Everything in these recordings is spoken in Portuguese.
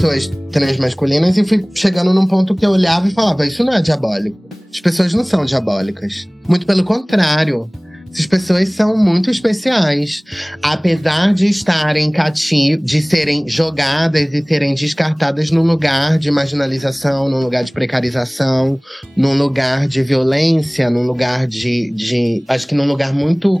pessoas transmasculinas e fui chegando num ponto que eu olhava e falava: Isso não é diabólico. As pessoas não são diabólicas. Muito pelo contrário. Essas pessoas são muito especiais. Apesar de estarem cativos, de serem jogadas e serem descartadas num lugar de marginalização, num lugar de precarização, num lugar de violência, num lugar de, de. Acho que num lugar muito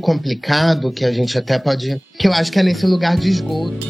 complicado, que a gente até pode. Que eu acho que é nesse lugar de esgoto.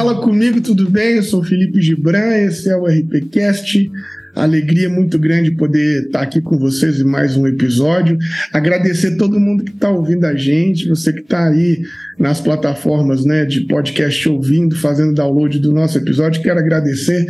Fala comigo, tudo bem? Eu sou Felipe Gibran, esse é o RPCast. Alegria muito grande poder estar aqui com vocês em mais um episódio. Agradecer todo mundo que está ouvindo a gente, você que está aí nas plataformas né, de podcast ouvindo, fazendo download do nosso episódio. Quero agradecer.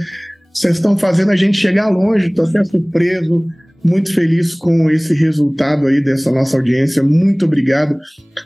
Vocês estão fazendo a gente chegar longe, estou até surpreso muito feliz com esse resultado aí dessa nossa audiência. Muito obrigado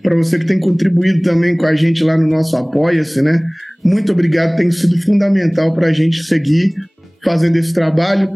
para você que tem contribuído também com a gente lá no nosso Apoia-se, né? Muito obrigado, tem sido fundamental para a gente seguir fazendo esse trabalho.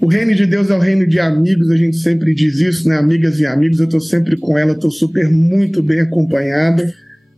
O reino de Deus é o reino de amigos, a gente sempre diz isso, né? Amigas e amigos, eu estou sempre com ela, estou super muito bem acompanhada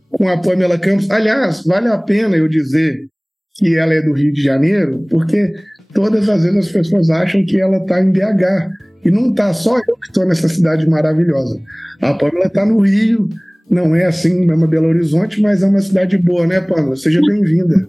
com a Pamela Campos. Aliás, vale a pena eu dizer que ela é do Rio de Janeiro, porque todas as vezes as pessoas acham que ela está em BH. E não está só eu que estou nessa cidade maravilhosa. A Pamela está no Rio, não é assim mesmo Belo Horizonte, mas é uma cidade boa, né, Pamela? Seja bem-vinda.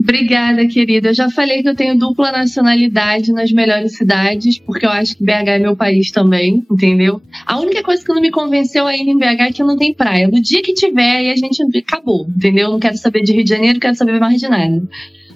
Obrigada, querida. Eu já falei que eu tenho dupla nacionalidade nas melhores cidades, porque eu acho que BH é meu país também, entendeu? A única coisa que não me convenceu ainda em BH é que não tem praia. No dia que tiver, aí a gente acabou, entendeu? Não quero saber de Rio de Janeiro, quero saber mais de nada.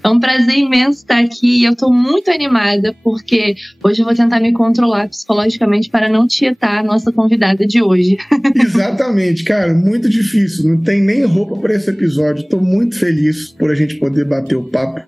É um prazer imenso estar aqui e eu estou muito animada porque hoje eu vou tentar me controlar psicologicamente para não tietar a nossa convidada de hoje. Exatamente, cara, muito difícil. Não tem nem roupa para esse episódio. Estou muito feliz por a gente poder bater o papo.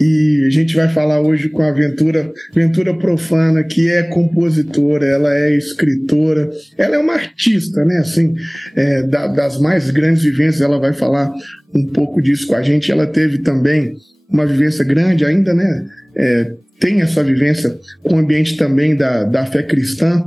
E a gente vai falar hoje com a Ventura, Ventura Profana, que é compositora, ela é escritora, ela é uma artista, né? Assim, é, das mais grandes vivências, ela vai falar um pouco disso com a gente. Ela teve também uma vivência grande, ainda, né? É, tem essa vivência com o ambiente também da, da fé cristã.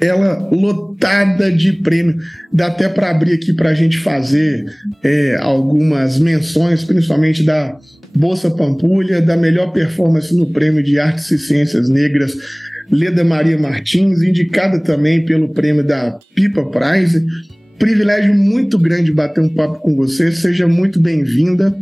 Ela lotada de prêmio. Dá até para abrir aqui para a gente fazer é, algumas menções, principalmente da Bolsa Pampulha, da melhor performance no prêmio de Artes e Ciências Negras, Leda Maria Martins, indicada também pelo prêmio da Pipa Prize. Privilégio muito grande bater um papo com você, seja muito bem-vinda.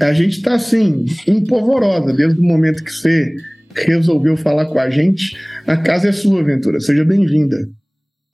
A gente está assim, empolvorosa, desde o momento que você resolveu falar com a gente. A casa é sua, Ventura. Seja bem-vinda.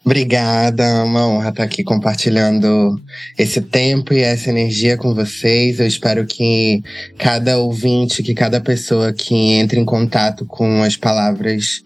Obrigada, uma honra estar aqui compartilhando esse tempo e essa energia com vocês. Eu espero que cada ouvinte, que cada pessoa que entre em contato com as palavras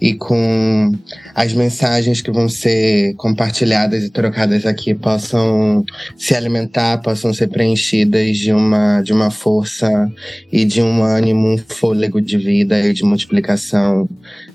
e com as mensagens que vão ser compartilhadas e trocadas aqui possam se alimentar, possam ser preenchidas de uma, de uma força e de um ânimo, um fôlego de vida e de multiplicação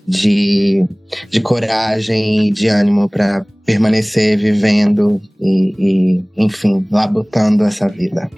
de, de coragem e de ânimo para permanecer vivendo e, e, enfim, labutando essa vida.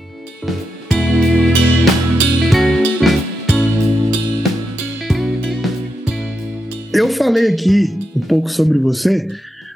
Eu falei aqui um pouco sobre você,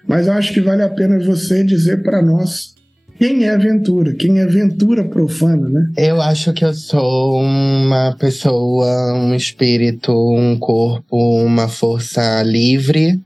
mas eu acho que vale a pena você dizer para nós quem é aventura? Quem é aventura profana, né? Eu acho que eu sou uma pessoa, um espírito, um corpo, uma força livre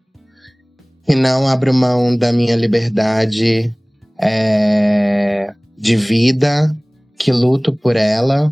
que não abro mão da minha liberdade é, de vida, que luto por ela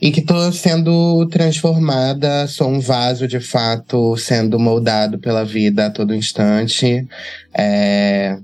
e que estou sendo transformada, sou um vaso de fato sendo moldado pela vida a todo instante. É,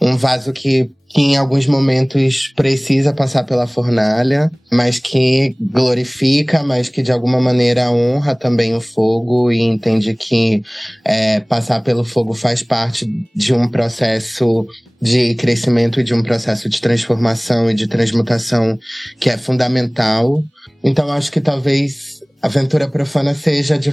um vaso que que em alguns momentos precisa passar pela fornalha, mas que glorifica, mas que de alguma maneira honra também o fogo e entende que é, passar pelo fogo faz parte de um processo de crescimento e de um processo de transformação e de transmutação que é fundamental. Então acho que talvez a aventura profana seja de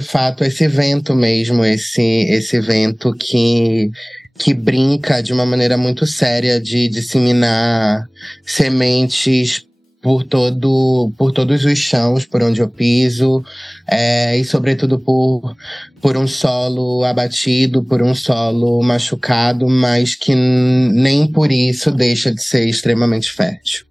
fato esse vento mesmo, esse esse vento que que brinca de uma maneira muito séria de disseminar sementes por todo por todos os chãos por onde eu piso é, e sobretudo por por um solo abatido por um solo machucado mas que nem por isso deixa de ser extremamente fértil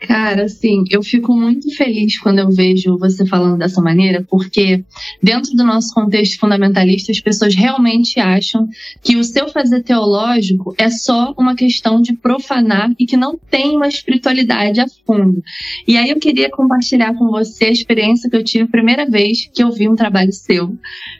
Cara, assim, eu fico muito feliz quando eu vejo você falando dessa maneira, porque dentro do nosso contexto fundamentalista, as pessoas realmente acham que o seu fazer teológico é só uma questão de profanar e que não tem uma espiritualidade a fundo. E aí eu queria compartilhar com você a experiência que eu tive a primeira vez que eu vi um trabalho seu.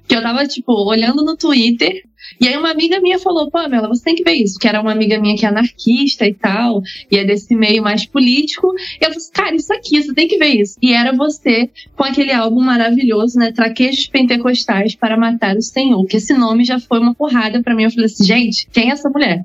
Que eu tava, tipo, olhando no Twitter e aí uma amiga minha falou, Pamela, você tem que ver isso, que era uma amiga minha que é anarquista e tal, e é desse meio mais político. E ela falou cara, isso aqui, você tem que ver isso. E era você com aquele álbum maravilhoso, né? Traquejos Pentecostais para Matar o Senhor, que esse nome já foi uma porrada para mim. Eu falei assim, gente, quem é essa mulher?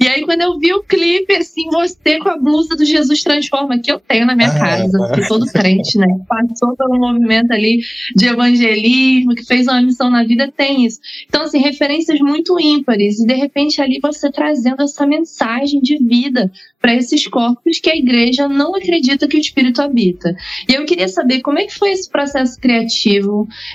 E aí, quando eu vi o clipe, assim, você com a blusa do Jesus Transforma, que eu tenho na minha ah, casa, porque todo crente, né? Passou pelo movimento ali de evangelismo, que fez uma missão na vida, tem isso. Então, assim, referências muito ímpares. E de repente ali você trazendo essa mensagem de vida para esses corpos que a igreja não acredita que o Espírito habita. E eu queria saber como é que foi esse processo criativo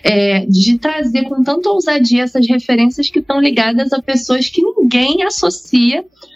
é, de trazer com tanta ousadia essas referências que estão ligadas a pessoas que ninguém associa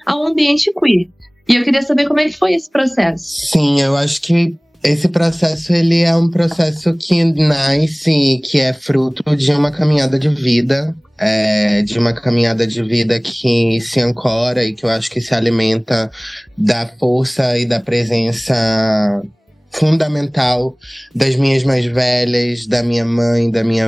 ao ambiente queer. E eu queria saber como é que foi esse processo. Sim, eu acho que esse processo ele é um processo que nasce, que é fruto de uma caminhada de vida, é, de uma caminhada de vida que se ancora e que eu acho que se alimenta da força e da presença fundamental das minhas mais velhas, da minha mãe, da minha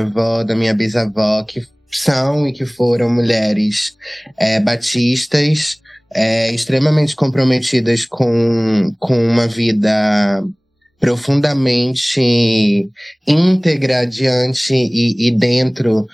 avó, da minha bisavó, que são e que foram mulheres é, batistas, é, extremamente comprometidas com, com uma vida profundamente íntegra diante e, e dentro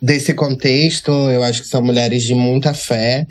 desse contexto. Eu acho que são mulheres de muita fé.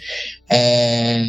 É...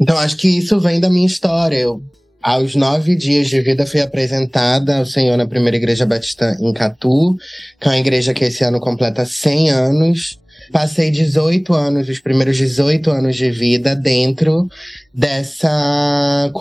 Então, acho que isso vem da minha história. Eu, aos nove dias de vida, fui apresentada ao Senhor na primeira igreja batista em Catu, que é uma igreja que esse ano completa 100 anos. Passei 18 anos, os primeiros 18 anos de vida dentro dessa,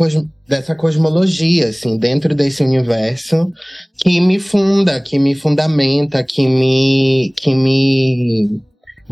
dessa cosmologia, assim, dentro desse universo que me funda, que me fundamenta, que me, que me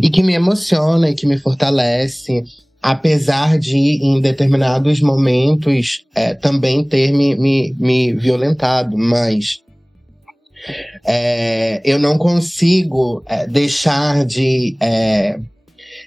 e que me emociona e que me fortalece, apesar de em determinados momentos é, também ter me, me, me violentado, mas é, eu não consigo é, deixar de, é,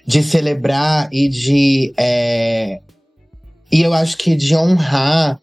de celebrar e de. É, e eu acho que de honrar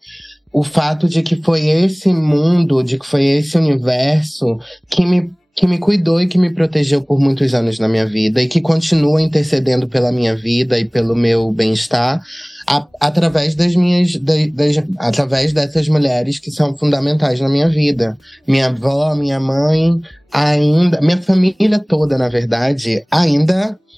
o fato de que foi esse mundo, de que foi esse universo que me, que me cuidou e que me protegeu por muitos anos na minha vida e que continua intercedendo pela minha vida e pelo meu bem-estar a, através das minhas. Das, através dessas mulheres que são fundamentais na minha vida. Minha avó, minha mãe, ainda. Minha família toda, na verdade, ainda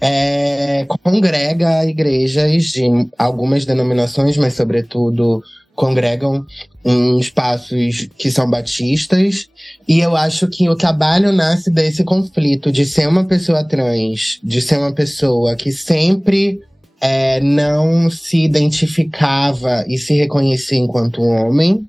é, congrega igrejas de algumas denominações, mas sobretudo congregam em espaços que são batistas. E eu acho que o trabalho nasce desse conflito de ser uma pessoa trans, de ser uma pessoa que sempre é, não se identificava e se reconhecia enquanto homem,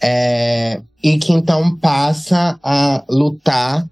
é, e que então passa a lutar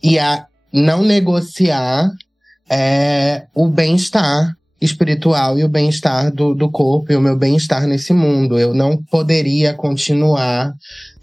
e a não negociar é, o bem-estar espiritual e o bem-estar do, do corpo e o meu bem-estar nesse mundo. Eu não poderia continuar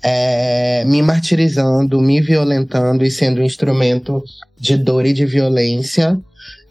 é, me martirizando, me violentando e sendo um instrumento de dor e de violência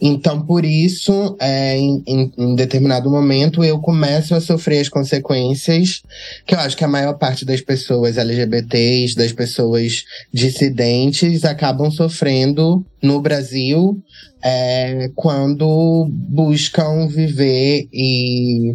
então, por isso, é, em, em, em, determinado momento, eu começo a sofrer as consequências que eu acho que a maior parte das pessoas LGBTs, das pessoas dissidentes, acabam sofrendo no Brasil é, quando buscam viver e,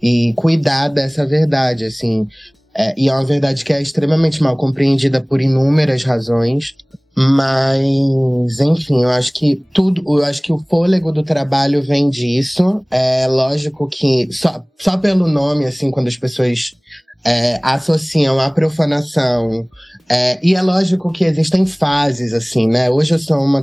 e cuidar dessa verdade, assim. É, e é uma verdade que é extremamente mal compreendida por inúmeras razões. Mas, enfim, eu acho que tudo, eu acho que o fôlego do trabalho vem disso. É lógico que só, só pelo nome, assim, quando as pessoas é, associam a profanação. É, e é lógico que existem fases, assim, né? Hoje eu sou uma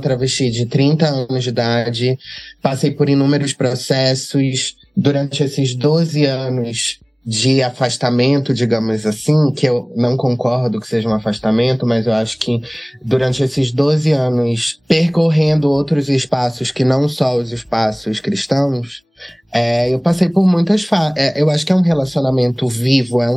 travesti de 30 anos de idade, passei por inúmeros processos. Durante esses 12 anos de afastamento, digamos assim, que eu não concordo que seja um afastamento, mas eu acho que durante esses 12 anos percorrendo outros espaços que não só os espaços cristãos, é, eu passei por muitas fases. É, eu acho que é um relacionamento vivo, é um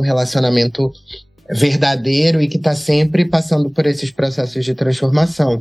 relacionamento verdadeiro e que está sempre passando por esses processos de transformação.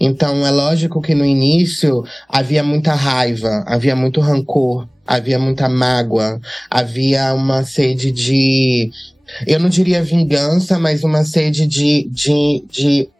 Então, é lógico que no início havia muita raiva, havia muito rancor, havia muita mágoa, havia uma sede de. Eu não diria vingança, mas uma sede de, de, de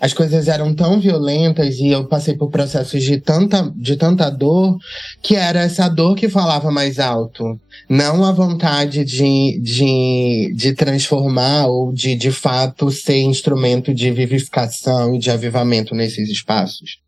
as coisas eram tão violentas e eu passei por processos de tanta, de tanta dor que era essa dor que falava mais alto. Não a vontade de, de, de transformar ou de, de fato, ser instrumento de vivificação e de avivamento nesses espaços.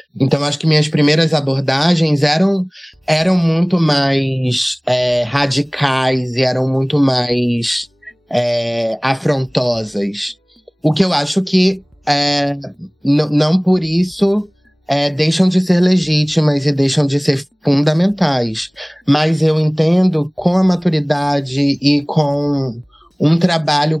Então, acho que minhas primeiras abordagens eram, eram muito mais é, radicais e eram muito mais é, afrontosas. O que eu acho que é, não por isso é, deixam de ser legítimas e deixam de ser fundamentais. Mas eu entendo com a maturidade e com um trabalho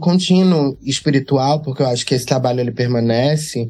contínuo espiritual, porque eu acho que esse trabalho ele permanece,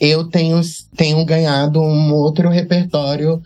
eu tenho, tenho ganhado um outro repertório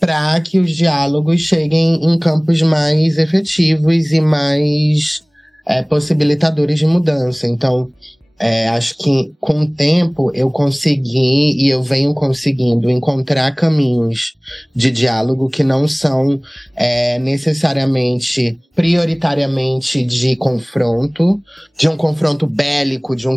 para que os diálogos cheguem em campos mais efetivos e mais é, possibilitadores de mudança. Então, é, acho que com o tempo eu consegui e eu venho conseguindo encontrar caminhos de diálogo que não são é, necessariamente, prioritariamente de confronto, de um confronto bélico, de um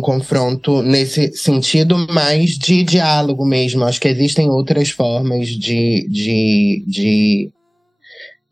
confronto nesse sentido, mas de diálogo mesmo. Acho que existem outras formas de, de, de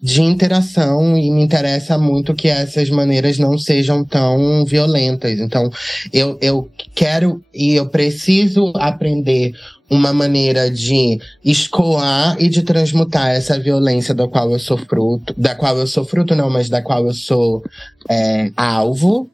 de interação e me interessa muito que essas maneiras não sejam tão violentas. Então, eu, eu quero e eu preciso aprender uma maneira de escoar e de transmutar essa violência da qual eu sou fruto, da qual eu sou fruto não, mas da qual eu sou é, alvo,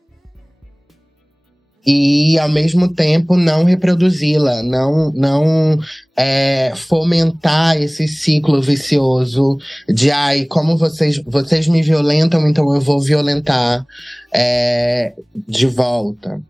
e ao mesmo tempo não reproduzi-la, não, não é, fomentar esse ciclo vicioso de ai, como vocês, vocês me violentam, então eu vou violentar é, de volta.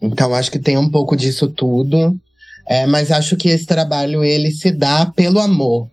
Então acho que tem um pouco disso tudo, é, mas acho que esse trabalho ele se dá pelo amor.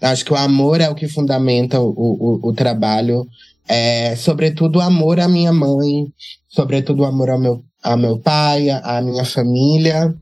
Acho que o amor é o que fundamenta o, o, o trabalho, é, sobretudo amor à minha mãe, sobretudo amor ao meu a meu pai, a minha família.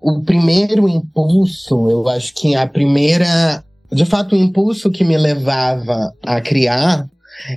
O primeiro impulso, eu acho que a primeira. De fato, o impulso que me levava a criar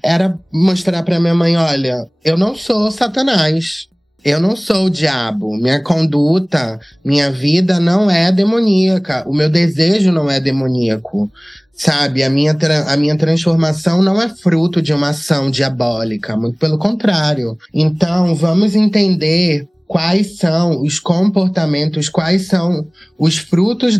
era mostrar para minha mãe: olha, eu não sou Satanás. Eu não sou o diabo. Minha conduta, minha vida não é demoníaca. O meu desejo não é demoníaco. Sabe, a minha, a minha transformação não é fruto de uma ação diabólica, muito pelo contrário. Então, vamos entender quais são os comportamentos, quais são os frutos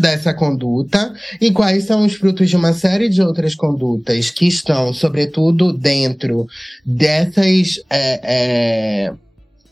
dessa conduta e quais são os frutos de uma série de outras condutas que estão, sobretudo, dentro dessas. É, é,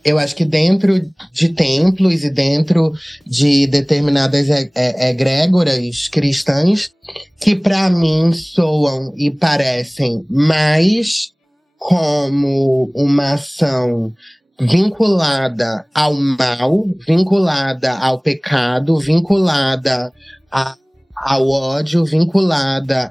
eu acho que dentro de templos e dentro de determinadas egrégoras cristãs, que para mim soam e parecem mais como uma ação vinculada ao mal, vinculada ao pecado, vinculada a ao ódio vinculada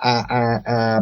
à, à, à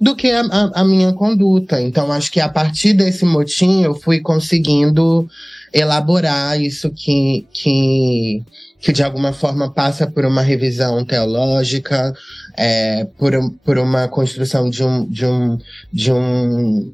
do que a, a, a, minha conduta. Então, acho que a partir desse motim eu fui conseguindo elaborar isso que, que, que de alguma forma passa por uma revisão teológica, é, por, por uma construção de um, de um, de um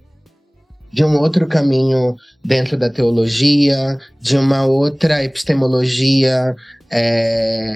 de um outro caminho dentro da teologia, de uma outra epistemologia é,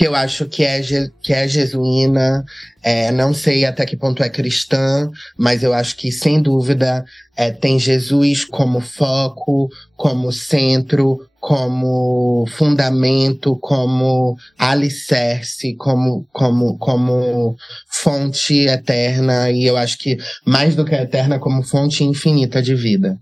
que eu acho que é, que é jesuína, é, não sei até que ponto é cristã, mas eu acho que, sem dúvida, é, tem Jesus como foco, como centro, como fundamento, como alicerce, como, como, como fonte eterna, e eu acho que, mais do que eterna, como fonte infinita de vida.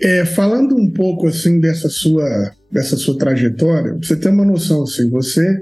É, falando um pouco assim dessa sua dessa sua trajetória, você tem uma noção assim, você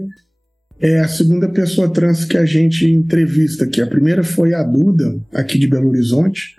é a segunda pessoa trans que a gente entrevista aqui. A primeira foi a Duda, aqui de Belo Horizonte.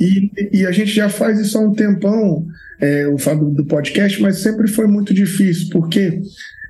E, e a gente já faz isso há um tempão, é, o Fábio do podcast, mas sempre foi muito difícil, porque,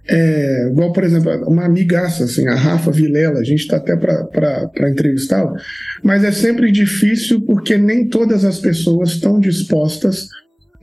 é, igual, por exemplo, uma amigaça, assim, a Rafa Vilela, a gente está até para entrevistá-la, mas é sempre difícil porque nem todas as pessoas estão dispostas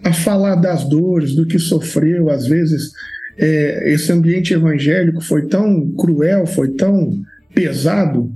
a falar das dores, do que sofreu, às vezes é, esse ambiente evangélico foi tão cruel, foi tão pesado,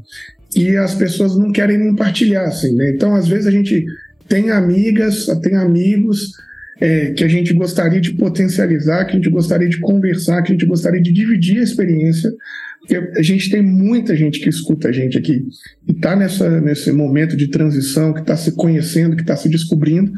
e as pessoas não querem nem partilhar, assim, né? Então, às vezes, a gente tem amigas, tem amigos é, que a gente gostaria de potencializar, que a gente gostaria de conversar, que a gente gostaria de dividir a experiência, porque a gente tem muita gente que escuta a gente aqui e está nesse momento de transição, que está se conhecendo, que está se descobrindo,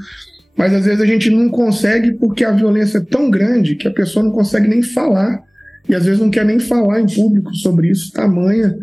mas às vezes a gente não consegue porque a violência é tão grande que a pessoa não consegue nem falar e às vezes não quer nem falar em público sobre isso, tamanha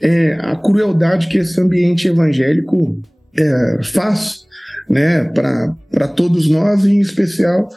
é, a crueldade que esse ambiente evangélico é, faz né, para todos nós e em especial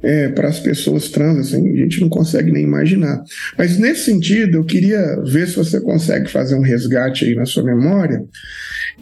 é, para as pessoas trans, assim, a gente não consegue nem imaginar. Mas nesse sentido, eu queria ver se você consegue fazer um resgate aí na sua memória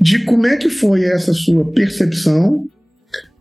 de como é que foi essa sua percepção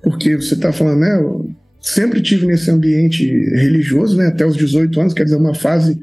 porque você está falando, né? Eu sempre tive nesse ambiente religioso, né? Até os 18 anos, quer dizer, uma fase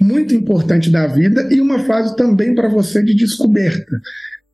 muito importante da vida e uma fase também para você de descoberta.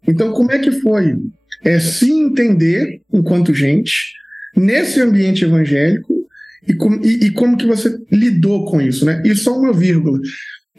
Então, como é que foi é, se entender enquanto gente nesse ambiente evangélico e, com, e, e, como que você lidou com isso, né? E só uma vírgula.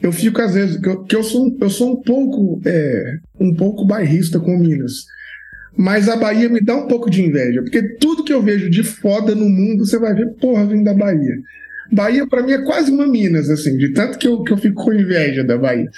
Eu fico às vezes que eu, que eu sou eu sou um pouco é, um pouco bairrista com Minas. Mas a Bahia me dá um pouco de inveja, porque tudo que eu vejo de foda no mundo, você vai ver, porra, vem da Bahia. Bahia, para mim, é quase uma Minas, assim, de tanto que eu, que eu fico com inveja da Bahia.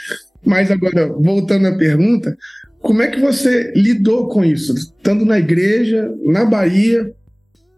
Mas agora, voltando à pergunta, como é que você lidou com isso? Estando na igreja, na Bahia,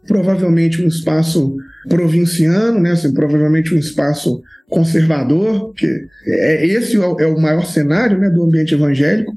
provavelmente um espaço provinciano, né? Assim, provavelmente um espaço conservador, que é esse é o maior cenário né, do ambiente evangélico,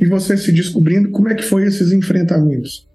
e você se descobrindo como é que foi esses enfrentamentos.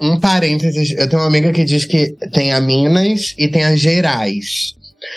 Um parênteses, eu tenho uma amiga que diz que tem a Minas e tem as Gerais.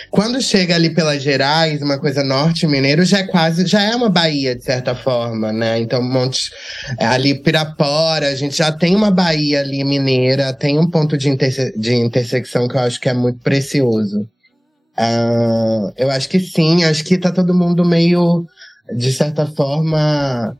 Quando chega ali pelas Gerais, uma coisa norte mineiro já é quase, já é uma Bahia de certa forma, né? Então, Montes, ali Pirapora, a gente já tem uma Bahia ali mineira, tem um ponto de, interse de intersecção que eu acho que é muito precioso. Uh, eu acho que sim, acho que tá todo mundo meio, de certa forma,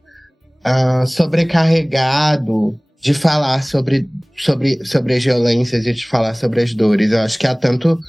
uh, sobrecarregado de falar sobre, sobre, sobre as violências e de falar sobre as dores. Eu acho que há tanto,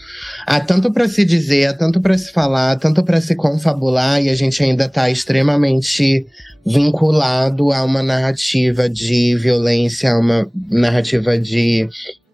há tanto para se dizer, há tanto para se falar, há tanto para se confabular e a gente ainda está extremamente vinculado a uma narrativa de violência, a uma narrativa de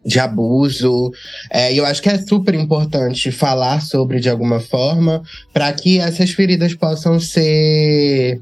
de abuso. É, eu acho que é super importante falar sobre de alguma forma para que essas feridas possam ser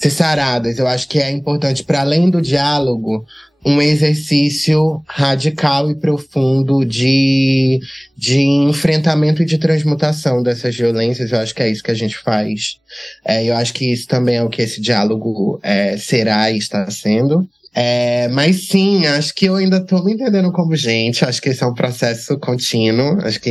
ser saradas. Eu acho que é importante, para além do diálogo, um exercício radical e profundo de, de enfrentamento e de transmutação dessas violências. Eu acho que é isso que a gente faz. É, eu acho que isso também é o que esse diálogo é, será e está sendo. É, mas sim, acho que eu ainda estou me entendendo como gente. Acho que esse é um processo contínuo. Acho que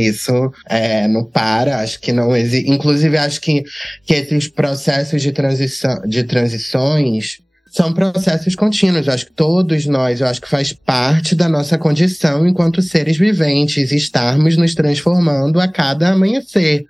isso é, não para. Acho que não existe. Inclusive, acho que, que esses processos de, transição, de transições são processos contínuos. Acho que todos nós, eu acho que faz parte da nossa condição enquanto seres viventes, estarmos nos transformando a cada amanhecer.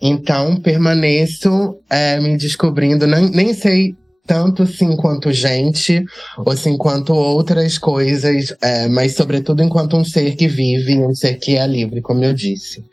Então, permaneço é, me descobrindo, nem, nem sei tanto assim quanto gente, ou assim quanto outras coisas, é, mas sobretudo enquanto um ser que vive, um ser que é livre, como eu disse.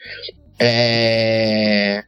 É,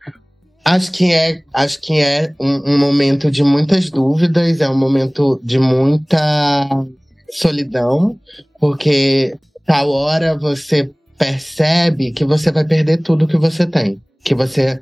acho que é, acho que é um, um momento de muitas dúvidas, é um momento de muita solidão, porque tal hora você percebe que você vai perder tudo que você tem, que você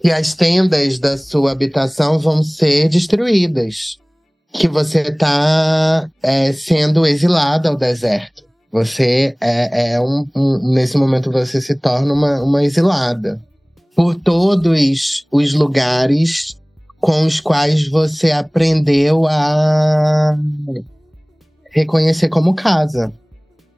que as tendas da sua habitação vão ser destruídas. Que você está é, sendo exilado ao deserto. Você é, é um, um, Nesse momento você se torna uma, uma exilada. Por todos os lugares com os quais você aprendeu a reconhecer como casa,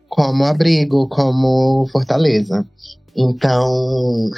como abrigo, como fortaleza. Então,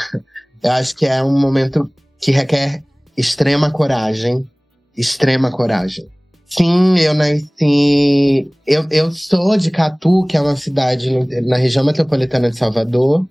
eu acho que é um momento que requer extrema coragem, extrema coragem. Sim, eu nasci. Eu, eu sou de Catu, que é uma cidade no, na região metropolitana de Salvador.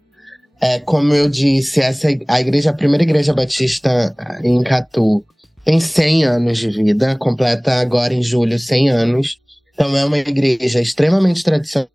É, como eu disse, essa a igreja, a primeira igreja batista em Catu tem 100 anos de vida, completa agora em julho 100 anos. Então é uma igreja extremamente tradicional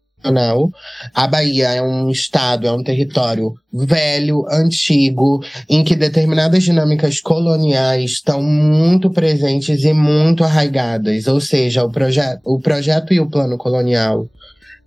a Bahia é um estado, é um território velho, antigo, em que determinadas dinâmicas coloniais estão muito presentes e muito arraigadas. Ou seja, o, proje o projeto e o plano colonial,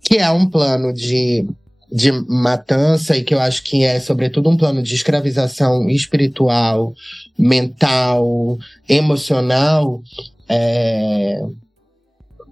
que é um plano de, de matança e que eu acho que é, sobretudo, um plano de escravização espiritual, mental, emocional. É,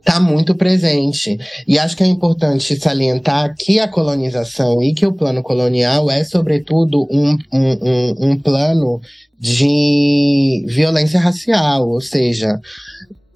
está muito presente. E acho que é importante salientar que a colonização e que o plano colonial é, sobretudo, um, um, um, um plano de violência racial, ou seja,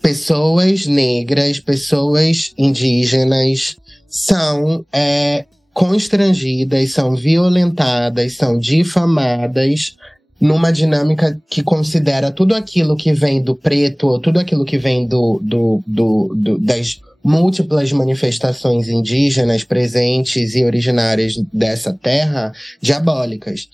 pessoas negras, pessoas indígenas são é, constrangidas, são violentadas, são difamadas numa dinâmica que considera tudo aquilo que vem do preto, tudo aquilo que vem do, do, do, do das múltiplas manifestações indígenas presentes e originárias dessa terra diabólicas.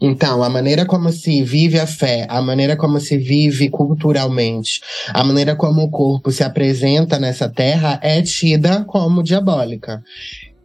Então, a maneira como se vive a fé, a maneira como se vive culturalmente, a maneira como o corpo se apresenta nessa terra é tida como diabólica.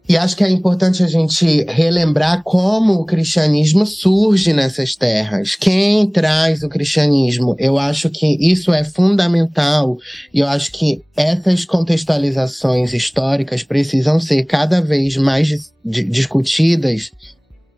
E acho que é importante a gente relembrar como o cristianismo surge nessas terras. Quem traz o cristianismo? Eu acho que isso é fundamental e eu acho que essas contextualizações históricas precisam ser cada vez mais discutidas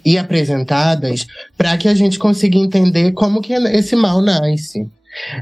e apresentadas para que a gente consiga entender como que esse mal nasce.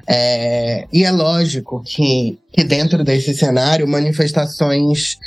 É, e é lógico que, que dentro desse cenário, manifestações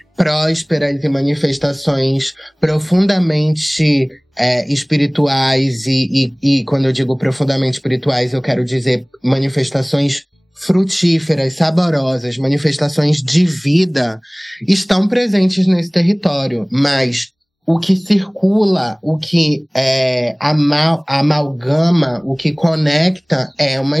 prósperas e manifestações profundamente é, espirituais, e, e, e quando eu digo profundamente espirituais, eu quero dizer manifestações frutíferas, saborosas, manifestações de vida estão presentes nesse território, mas o que circula, o que é, amal, amalgama, o que conecta é uma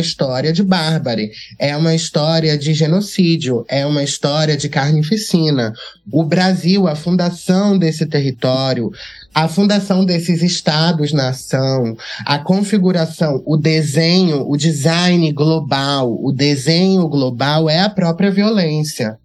história de bárbare, é uma história de genocídio, é uma história de carnificina. O Brasil, a fundação desse território, a fundação desses estados-nação, a configuração, o desenho, o design global, o desenho global é a própria violência.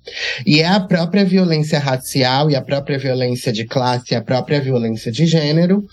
E é a própria violência racial e a própria violência de classe, a própria violência de gênero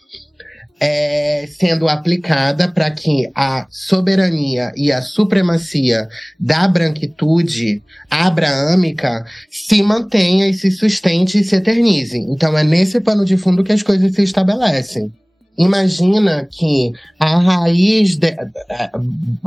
é, sendo aplicada para que a soberania e a supremacia da branquitude abraâmica se mantenha e se sustente e se eternize. Então é nesse pano de fundo que as coisas se estabelecem. Imagina que a raiz, de,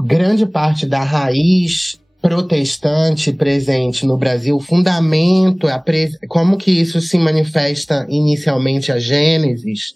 grande parte da raiz protestante presente no Brasil, o fundamento, a como que isso se manifesta inicialmente a gênesis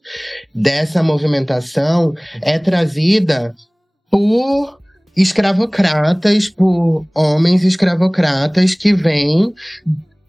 dessa movimentação é trazida por escravocratas, por homens escravocratas que vêm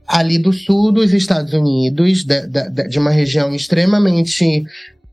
ali do sul dos Estados Unidos, de, de, de uma região extremamente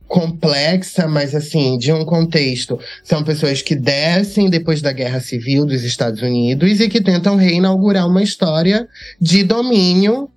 complexa, mas assim, de um contexto. São pessoas que descem depois da Guerra Civil dos Estados Unidos e que tentam reinaugurar uma história de domínio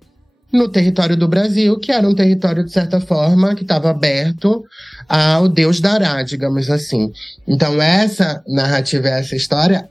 no território do Brasil, que era um território, de certa forma, que estava aberto ao Deus dará, digamos assim. Então, essa narrativa, essa história,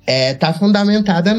está é, tá fundamentada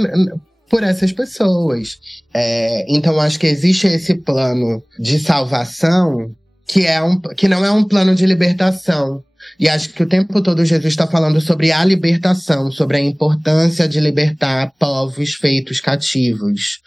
por essas pessoas. É, então, acho que existe esse plano de salvação que, é um, que não é um plano de libertação. E acho que o tempo todo Jesus está falando sobre a libertação, sobre a importância de libertar povos feitos cativos,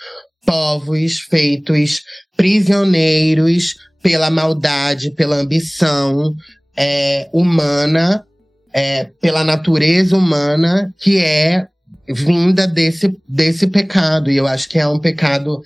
povos feitos prisioneiros pela maldade, pela ambição é, humana, é, pela natureza humana, que é vinda desse, desse pecado. E eu acho que é um pecado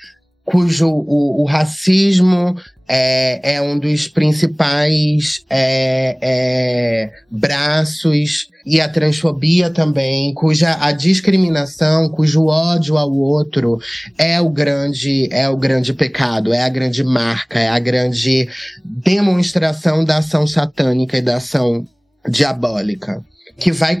cujo o, o racismo é, é, um dos principais é, é, braços e a transfobia também, cuja a discriminação, cujo ódio ao outro é o grande é o grande pecado, é a grande marca, é a grande demonstração da ação satânica e da ação diabólica. Que vai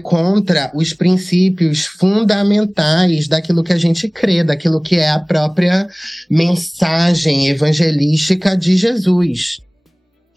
contra os princípios fundamentais daquilo que a gente crê, daquilo que é a própria mensagem evangelística de Jesus.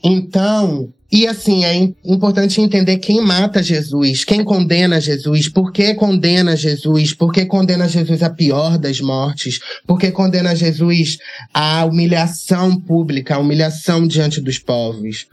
Então, e assim, é importante entender quem mata Jesus, quem condena Jesus, por que condena Jesus, por que condena Jesus a pior das mortes, por que condena Jesus à humilhação pública, à humilhação diante dos povos.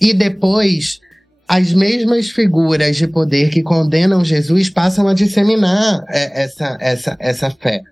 E depois, as mesmas figuras de poder que condenam Jesus passam a disseminar é, essa, essa, essa fé.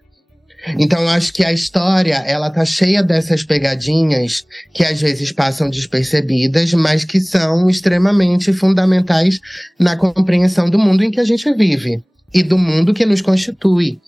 Então eu acho que a história, ela tá cheia dessas pegadinhas que às vezes passam despercebidas, mas que são extremamente fundamentais na compreensão do mundo em que a gente vive e do mundo que nos constitui.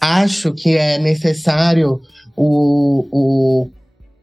Acho que é necessário o, o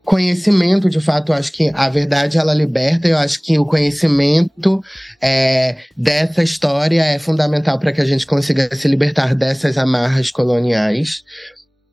conhecimento, de fato, acho que a verdade ela liberta. Eu acho que o conhecimento é, dessa história é fundamental para que a gente consiga se libertar dessas amarras coloniais.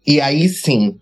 E aí sim,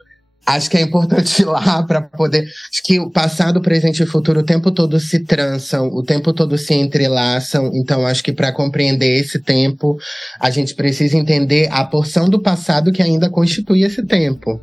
acho que é importante ir lá para poder. Acho que o passado, presente e futuro o tempo todo se trançam, o tempo todo se entrelaçam. Então, acho que para compreender esse tempo, a gente precisa entender a porção do passado que ainda constitui esse tempo.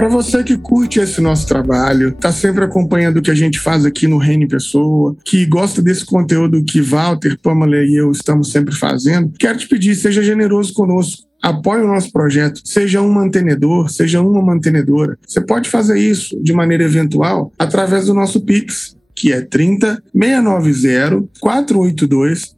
Para você que curte esse nosso trabalho, tá sempre acompanhando o que a gente faz aqui no Reino Pessoa, que gosta desse conteúdo que Walter, Pamela e eu estamos sempre fazendo, quero te pedir, seja generoso conosco apoie o nosso projeto, seja um mantenedor, seja uma mantenedora. Você pode fazer isso de maneira eventual através do nosso Pix, que é 30 690 482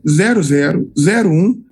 0001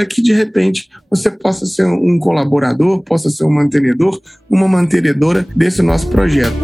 para que de repente você possa ser um colaborador, possa ser um mantenedor, uma mantenedora desse nosso projeto.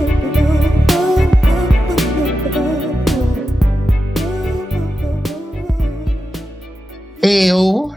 Eu,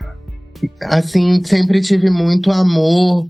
assim, sempre tive muito amor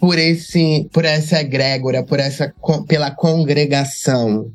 por esse, por essa egrégora, por essa, pela congregação.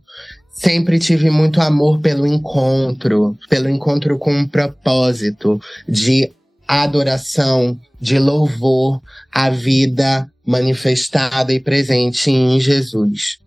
Sempre tive muito amor pelo encontro, pelo encontro com um propósito de adoração, de louvor à vida manifestada e presente em Jesus.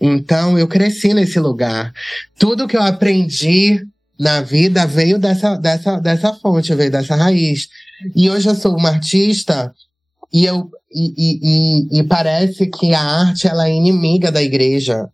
Então eu cresci nesse lugar. Tudo que eu aprendi na vida veio dessa, dessa, dessa fonte, veio dessa raiz. E hoje eu sou uma artista e, eu, e, e, e, e parece que a arte ela é inimiga da igreja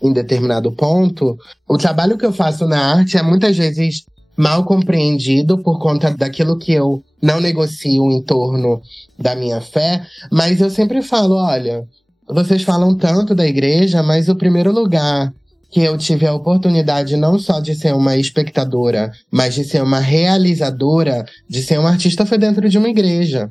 em determinado ponto. O trabalho que eu faço na arte é muitas vezes mal compreendido por conta daquilo que eu não negocio em torno da minha fé, mas eu sempre falo, olha, vocês falam tanto da igreja, mas o primeiro lugar que eu tive a oportunidade não só de ser uma espectadora, mas de ser uma realizadora, de ser uma artista foi dentro de uma igreja.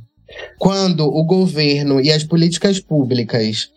Quando o governo e as políticas públicas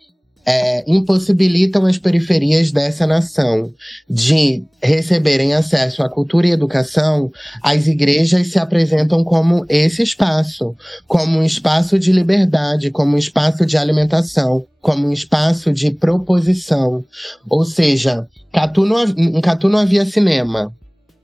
é, impossibilitam as periferias dessa nação de receberem acesso à cultura e educação, as igrejas se apresentam como esse espaço, como um espaço de liberdade, como um espaço de alimentação, como um espaço de proposição. Ou seja, Catu não, em Catu não havia cinema,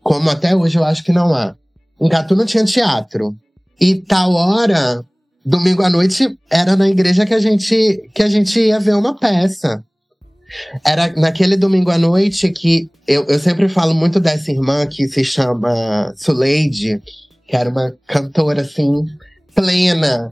como até hoje eu acho que não há. Em Catu não tinha teatro. E tal hora domingo à noite era na igreja que a gente que a gente ia ver uma peça. Era naquele domingo à noite que eu, eu sempre falo muito dessa irmã que se chama Suleide, que era uma cantora assim plena.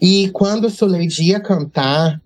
E quando Suleide ia cantar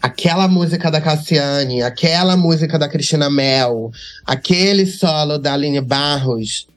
aquela música da Cassiane, aquela música da Cristina Mel, aquele solo da Aline Barros,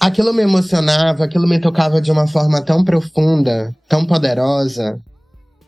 aquilo me emocionava, aquilo me tocava de uma forma tão profunda, tão poderosa.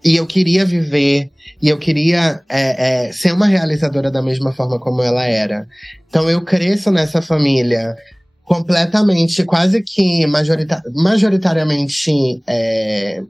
E eu queria viver, e eu queria é, é, ser uma realizadora da mesma forma como ela era. Então eu cresço nessa família completamente, quase que majorita majoritariamente é,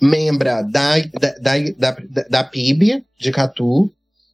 membra da, da, da, da, da PIB de Catu,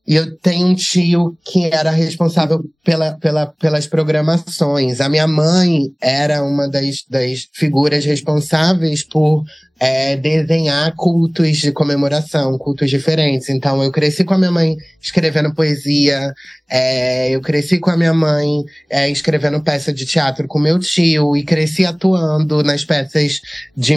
E eu tenho um tio que era responsável pela, pela, pelas programações. A minha mãe era uma das, das figuras responsáveis por é, desenhar cultos de comemoração, cultos diferentes. Então, eu cresci com a minha mãe escrevendo poesia, é, eu cresci com a minha mãe é, escrevendo peça de teatro com meu tio, e cresci atuando nas peças de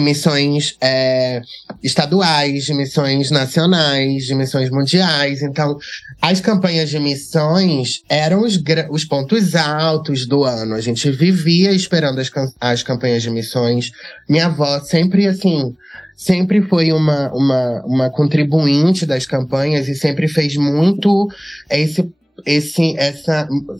missões é, estaduais, de missões nacionais, de missões mundiais. Então, as campanhas de missões eram os, os pontos altos do ano. A gente vivia esperando as, as campanhas de missões. Minha avó sempre, assim, sempre foi uma, uma, uma contribuinte das campanhas e sempre fez muito esse, esse, essa,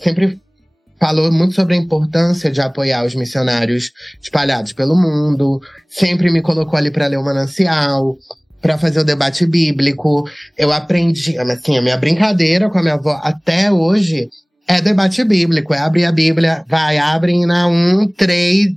sempre falou muito sobre a importância de apoiar os missionários espalhados pelo mundo, sempre me colocou ali para ler o manancial, para fazer o debate bíblico. Eu aprendi, assim, a minha brincadeira com a minha avó até hoje é debate bíblico, é abrir a Bíblia, vai, abre na 1, 3,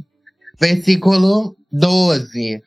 versículo 12.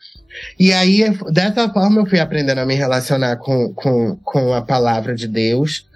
E aí, dessa forma, eu fui aprendendo a me relacionar com, com, com a palavra de Deus.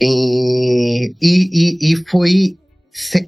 E, e, e, e fui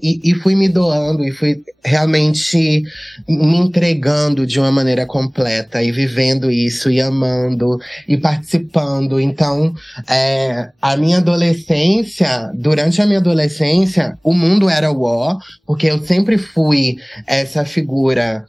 e, e, fui me doando e fui realmente me entregando de uma maneira completa e vivendo isso e amando e participando. Então, é, a minha adolescência, durante a minha adolescência, o mundo era o ó, porque eu sempre fui essa figura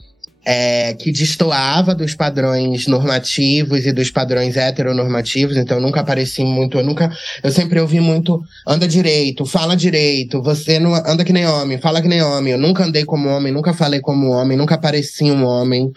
é, que destoava dos padrões normativos e dos padrões heteronormativos, então nunca apareci muito, eu nunca, eu sempre ouvi muito, anda direito, fala direito, você não anda que nem homem, fala que nem homem, eu nunca andei como homem, nunca falei como homem, nunca pareci um homem,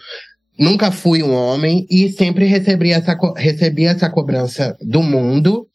nunca fui um homem e sempre recebi essa, recebi essa cobrança do mundo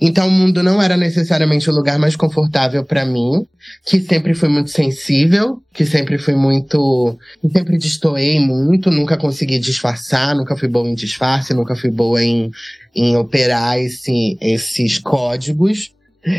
então o mundo não era necessariamente o lugar mais confortável para mim, que sempre fui muito sensível, que sempre fui muito, sempre destoei muito, nunca consegui disfarçar, nunca fui boa em disfarce, nunca fui boa em, em operar esse, esses códigos.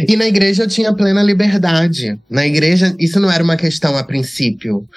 E na igreja eu tinha plena liberdade. Na igreja isso não era uma questão a princípio.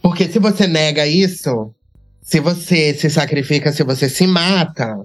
Porque se você nega isso, se você se sacrifica, se você se mata,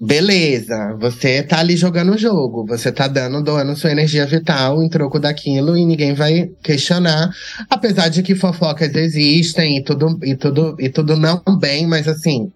Beleza, você tá ali jogando o jogo, você tá dando, doando sua energia vital em troco daquilo e ninguém vai questionar. Apesar de que fofocas existem e tudo, e tudo, e tudo não bem, mas assim,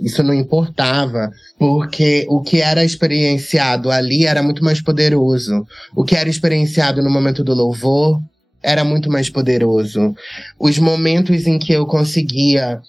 isso não importava, porque o que era experienciado ali era muito mais poderoso. O que era experienciado no momento do louvor era muito mais poderoso. Os momentos em que eu conseguia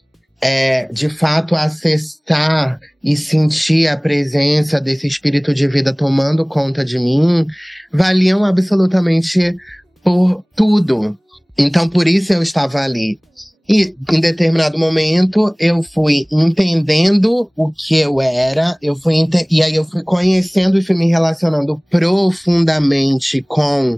é, de fato acessar e sentir a presença desse espírito de vida tomando conta de mim, valiam absolutamente por tudo. Então, por isso eu estava ali. E em determinado momento eu fui entendendo o que eu era, eu fui e aí eu fui conhecendo e fui me relacionando profundamente com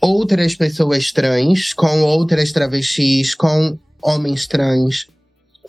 outras pessoas trans, com outras travestis, com homens trans,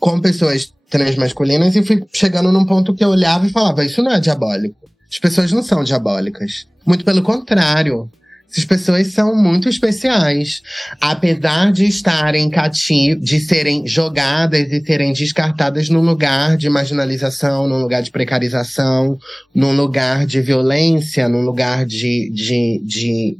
com pessoas transmasculinas e fui chegando num ponto que eu olhava e falava: Isso não é diabólico. As pessoas não são diabólicas. Muito pelo contrário. Essas pessoas são muito especiais. Apesar de estarem cativos, de serem jogadas e serem descartadas num lugar de marginalização, num lugar de precarização, num lugar de violência, num lugar de, de, de,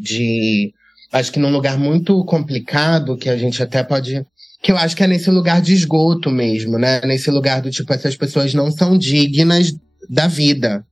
de acho que num lugar muito complicado, que a gente até pode que eu acho que é nesse lugar de esgoto mesmo, né? Nesse lugar do tipo, essas pessoas não são dignas da vida.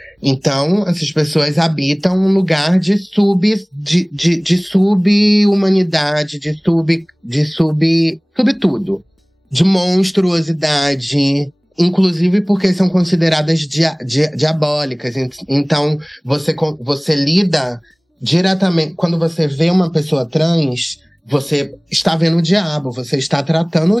Então, essas pessoas habitam um lugar de sub, de, de, de sub-humanidade, de sub, de sub, tudo. De monstruosidade, inclusive porque são consideradas dia, diabólicas. Então, você, você lida diretamente, quando você vê uma pessoa trans, você está vendo o diabo, você está tratando o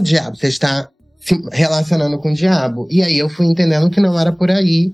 diabo, você está se relacionando com o diabo. E aí eu fui entendendo que não era por aí.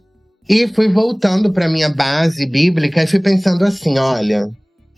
E fui voltando para minha base bíblica e fui pensando assim, olha,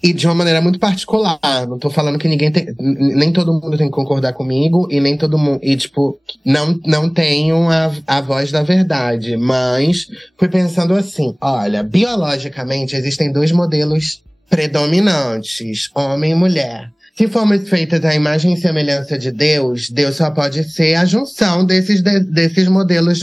e de uma maneira muito particular. Não tô falando que ninguém tem. Nem todo mundo tem que concordar comigo, e nem todo mundo. E, tipo, não, não tenho a, a voz da verdade. Mas fui pensando assim: olha, biologicamente existem dois modelos predominantes, homem e mulher. Se formos feitas à imagem e semelhança de Deus, Deus só pode ser a junção desses, de, desses modelos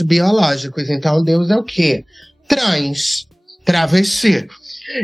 biológicos. Então, Deus é o quê? Trans. travesti.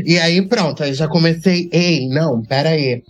E aí, pronto, aí já comecei, ei, não, peraí.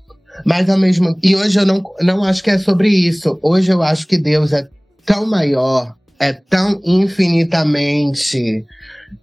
Mas ao mesmo E hoje eu não, não acho que é sobre isso. Hoje eu acho que Deus é tão maior, é tão infinitamente.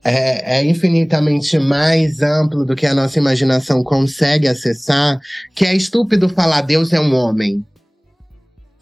É, é, infinitamente mais amplo do que a nossa imaginação consegue acessar, que é estúpido falar Deus é um homem.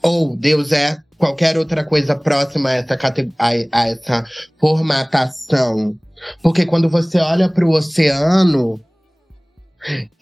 Ou Deus é qualquer outra coisa próxima a essa, a, a essa formatação. Porque quando você olha para o oceano,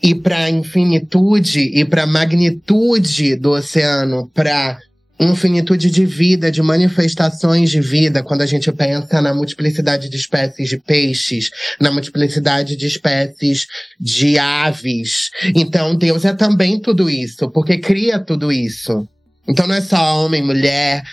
e para a infinitude e para a magnitude do oceano, para infinitude de vida, de manifestações de vida, quando a gente pensa na multiplicidade de espécies de peixes, na multiplicidade de espécies de aves. Então, Deus é também tudo isso, porque cria tudo isso. Então, não é só homem, mulher,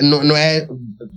não, não, é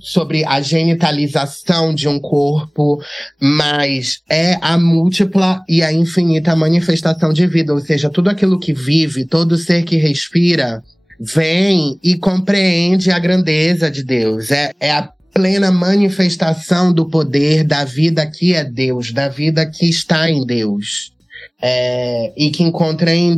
sobre a genitalização de um corpo, mas é a múltipla e a infinita manifestação de vida. Ou seja, tudo aquilo que vive, todo ser que respira, vem e compreende a grandeza de Deus. É, é a plena manifestação do poder da vida que é Deus, da vida que está em Deus. É, e que encontra em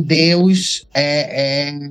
Deus é, é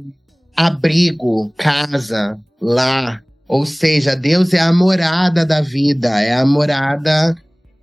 abrigo, casa, lar, ou seja, Deus é a morada da vida, é a morada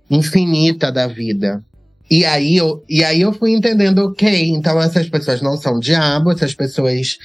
infinita da vida. E aí, eu, e aí eu fui entendendo, ok, então essas pessoas não são diabo, essas pessoas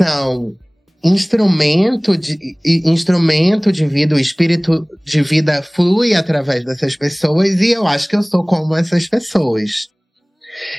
são instrumento de, instrumento de vida, o espírito de vida flui através dessas pessoas, e eu acho que eu sou como essas pessoas.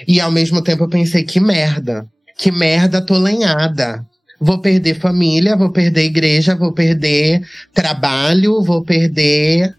E ao mesmo tempo eu pensei, que merda, que merda tô lenhada vou perder família, vou perder igreja, vou perder trabalho, vou perder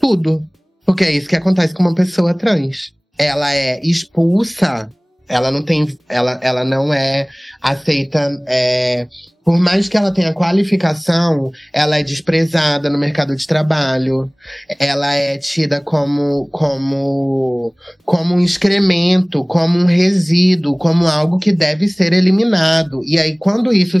tudo. Porque é isso que acontece com uma pessoa trans. Ela é expulsa, ela não tem. Ela, ela não é aceita é, por mais que ela tenha qualificação, ela é desprezada no mercado de trabalho. Ela é tida como, como, como um excremento, como um resíduo, como algo que deve ser eliminado. E aí, quando isso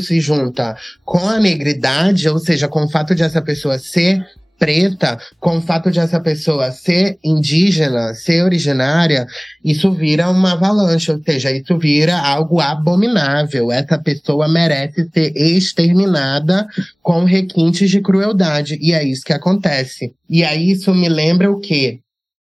se junta com a negridade, ou seja, com o fato de essa pessoa ser preta, com o fato de essa pessoa ser indígena, ser originária, isso vira uma avalanche, ou seja, isso vira algo abominável. Essa pessoa merece ser exterminada com requintes de crueldade. E é isso que acontece. E aí isso me lembra o quê?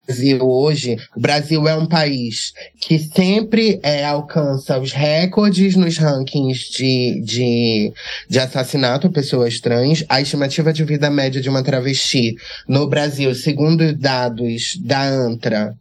Brasil hoje, o Brasil é um país que sempre é, alcança os recordes nos rankings de, de, de assassinato a pessoas trans. A estimativa de vida média de uma travesti no Brasil, segundo dados da ANTRA,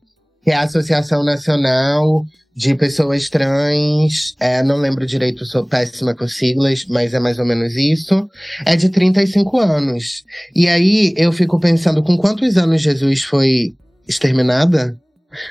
que é a Associação Nacional de Pessoas Trans, é, não lembro direito, sou péssima com siglas, mas é mais ou menos isso, é de 35 anos. E aí eu fico pensando com quantos anos Jesus foi exterminada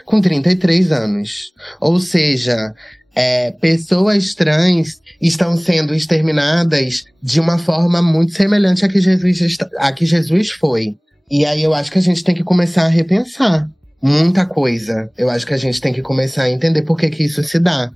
com 33 anos. Ou seja, é, pessoas trans estão sendo exterminadas de uma forma muito semelhante a que Jesus, a que Jesus foi. E aí eu acho que a gente tem que começar a repensar muita coisa. Eu acho que a gente tem que começar a entender por que, que isso se dá.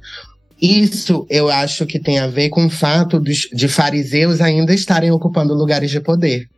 Isso eu acho que tem a ver com o fato de fariseus ainda estarem ocupando lugares de poder.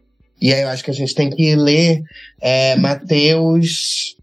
E aí eu acho que a gente tem que ler é, Mateus.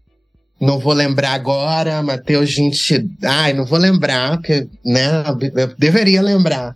Não vou lembrar agora, Mateus 20. Ai, não vou lembrar, porque, né? Eu deveria lembrar.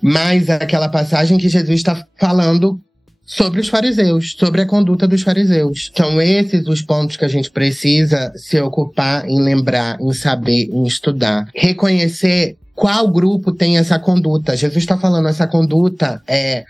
Mas é aquela passagem que Jesus está falando sobre os fariseus, sobre a conduta dos fariseus. São esses os pontos que a gente precisa se ocupar em lembrar, em saber, em estudar. Reconhecer qual grupo tem essa conduta. Jesus está falando essa conduta é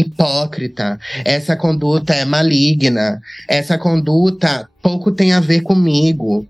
hipócrita, essa conduta é maligna, essa conduta pouco tem a ver comigo.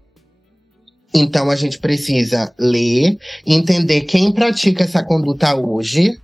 Então a gente precisa ler, entender quem pratica essa conduta hoje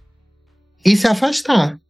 e se afastar.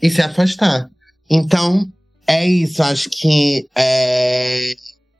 E se afastar. Então, é isso. Acho que é,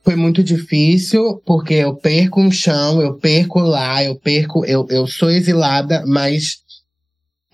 foi muito difícil, porque eu perco um chão, eu perco lá, eu perco, eu, eu sou exilada, mas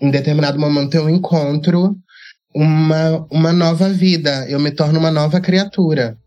em determinado momento eu encontro uma, uma nova vida, eu me torno uma nova criatura.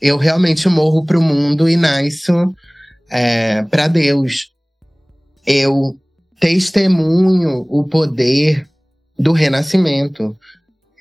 Eu realmente morro para o mundo e nasço é, para Deus. Eu testemunho o poder do renascimento.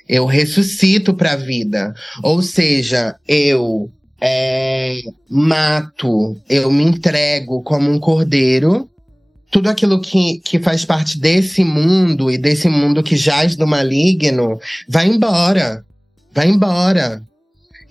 Eu ressuscito para a vida. Ou seja, eu é, mato, eu me entrego como um cordeiro. Tudo aquilo que, que faz parte desse mundo e desse mundo que jaz do maligno vai embora. Vai embora.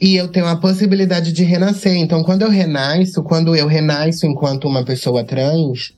E eu tenho a possibilidade de renascer. Então, quando eu renasço, quando eu renasço enquanto uma pessoa trans,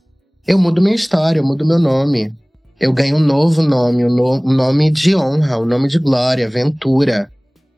eu mudo minha história, eu mudo meu nome. Eu ganho um novo nome, um, no, um nome de honra, um nome de glória, Ventura.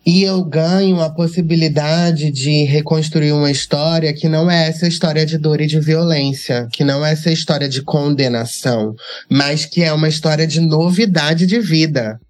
E eu ganho a possibilidade de reconstruir uma história que não é essa história de dor e de violência, que não é essa história de condenação, mas que é uma história de novidade de vida.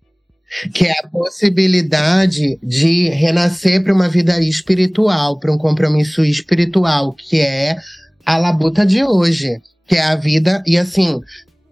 Que é a possibilidade de renascer para uma vida espiritual, para um compromisso espiritual, que é a labuta de hoje, que é a vida, e assim,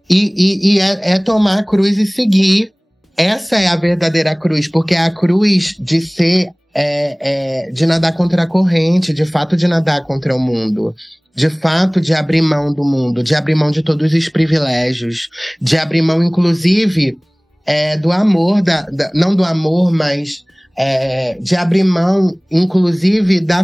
e, e, e é, é tomar a cruz e seguir essa é a verdadeira cruz, porque é a cruz de ser, é, é, de nadar contra a corrente, de fato de nadar contra o mundo. De fato, de abrir mão do mundo, de abrir mão de todos os privilégios, de abrir mão, inclusive, é, do amor, da, da, não do amor, mas é, de abrir mão, inclusive, da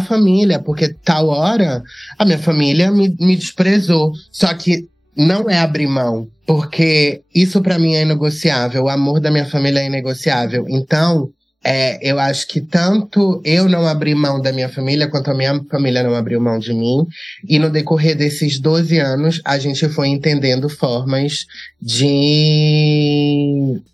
família, porque tal hora a minha família me, me desprezou. Só que não é abrir mão, porque isso para mim é inegociável. O amor da minha família é inegociável. Então, é, eu acho que tanto eu não abri mão da minha família, quanto a minha família não abriu mão de mim. E no decorrer desses 12 anos, a gente foi entendendo formas de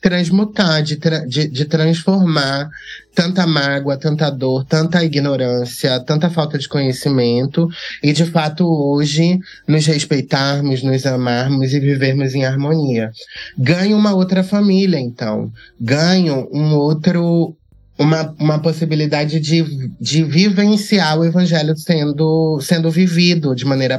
transmutar, de, tra de, de, transformar tanta mágoa, tanta dor, tanta ignorância, tanta falta de conhecimento e de fato hoje nos respeitarmos, nos amarmos e vivermos em harmonia. Ganho uma outra família, então. Ganho um outro. Uma, uma possibilidade de, de vivenciar o evangelho sendo, sendo vivido de maneira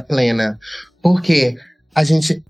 plena. Porque a gente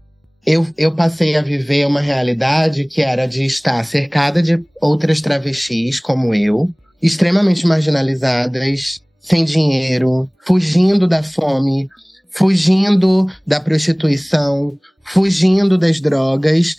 eu, eu passei a viver uma realidade que era de estar cercada de outras travestis como eu, extremamente marginalizadas, sem dinheiro, fugindo da fome, fugindo da prostituição, fugindo das drogas.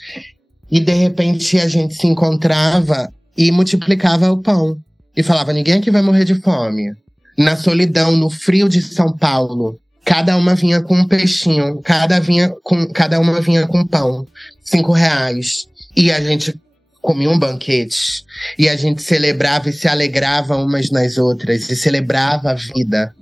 E de repente a gente se encontrava e multiplicava o pão. E falava: ninguém aqui vai morrer de fome. Na solidão, no frio de São Paulo, Cada uma vinha com um peixinho, cada, vinha com, cada uma vinha com pão, cinco reais. E a gente comia um banquete. E a gente celebrava e se alegrava umas nas outras, e celebrava a vida.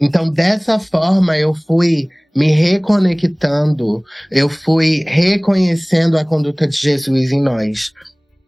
Então, dessa forma, eu fui me reconectando, eu fui reconhecendo a conduta de Jesus em nós.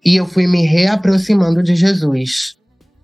E eu fui me reaproximando de Jesus.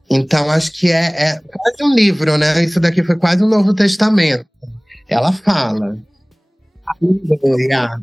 Então, acho que é, é, quase um livro, né? Isso daqui foi quase um Novo Testamento. Ela fala. Aleluia,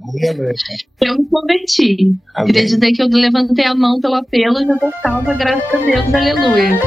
Eu me converti. Amém. Queria dizer que eu levantei a mão pelo apelo e já tô salva, graças a Deus, aleluia.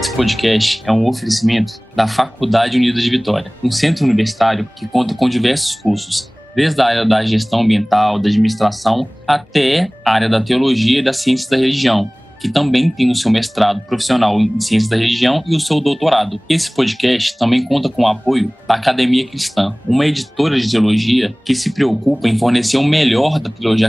Esse podcast é um oferecimento da Faculdade Unida de Vitória, um centro universitário que conta com diversos cursos desde a área da gestão ambiental, da administração, até a área da teologia e das ciências da religião, que também tem o seu mestrado profissional em ciências da religião e o seu doutorado. Esse podcast também conta com o apoio da Academia Cristã, uma editora de teologia que se preocupa em fornecer o melhor da teologia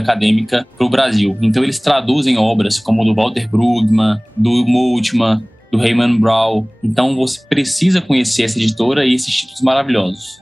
acadêmica para o Brasil. Então eles traduzem obras como do Walter Brugman, do Multman, do Raymond Brown. Então você precisa conhecer essa editora e esses títulos maravilhosos.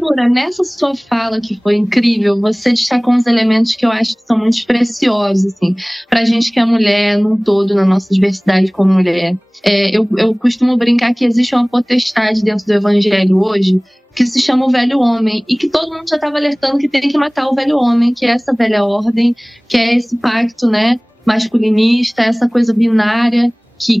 Nessa sua fala que foi incrível, você destacou uns elementos que eu acho que são muito preciosos, assim, pra gente que é mulher num todo, na nossa diversidade como mulher. É, eu, eu costumo brincar que existe uma potestade dentro do evangelho hoje que se chama o velho homem e que todo mundo já estava alertando que tem que matar o velho homem, que é essa velha ordem, que é esse pacto, né, masculinista, essa coisa binária que,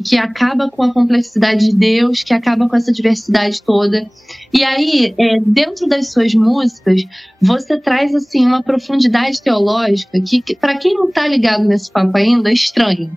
que acaba com a complexidade de Deus, que acaba com essa diversidade toda. E aí, é, dentro das suas músicas, você traz assim uma profundidade teológica que, que para quem não está ligado nesse papo ainda, é estranho.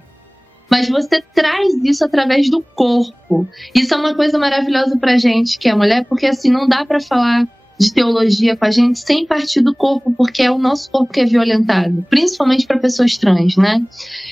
Mas você traz isso através do corpo. Isso é uma coisa maravilhosa pra gente que é mulher, porque assim não dá para falar de teologia com a gente sem partir do corpo, porque é o nosso corpo que é violentado, principalmente para pessoas trans, né?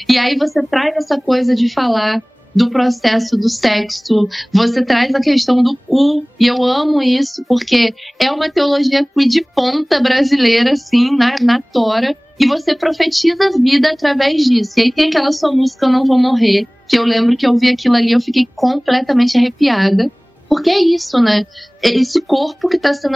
E aí você traz essa coisa de falar do processo do sexo, você traz a questão do cu, e eu amo isso, porque é uma teologia de ponta brasileira, assim, na, na tora, e você profetiza a vida através disso. E aí tem aquela sua música Eu Não Vou Morrer, que eu lembro que eu vi aquilo ali eu fiquei completamente arrepiada. Porque é isso, né? É esse corpo que está sendo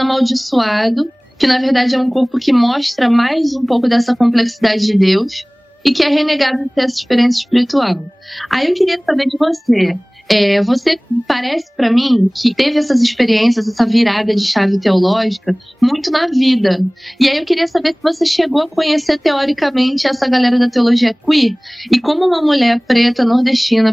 amaldiçoado, que na verdade é um corpo que mostra mais um pouco dessa complexidade de Deus e que é renegado essa experiência espiritual. Aí eu queria saber de você, é, você parece para mim que teve essas experiências, essa virada de chave teológica muito na vida. E aí eu queria saber se você chegou a conhecer teoricamente essa galera da teologia queer e como uma mulher preta, nordestina,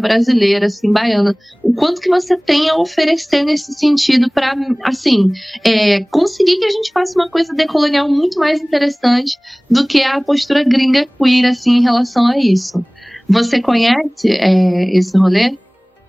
brasileira, assim, baiana, o quanto que você tem a oferecer nesse sentido para, assim, é, conseguir que a gente faça uma coisa decolonial muito mais interessante do que a postura gringa queer, assim, em relação a isso. Você conhece é, esse rolê?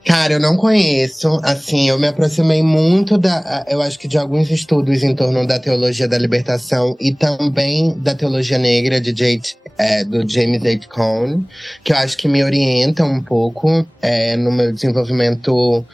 Cara, eu não conheço. Assim, eu me aproximei muito da. Eu acho que de alguns estudos em torno da teologia da libertação e também da teologia negra de Jade, é, do James H. Cone, que eu acho que me orientam um pouco é, no meu desenvolvimento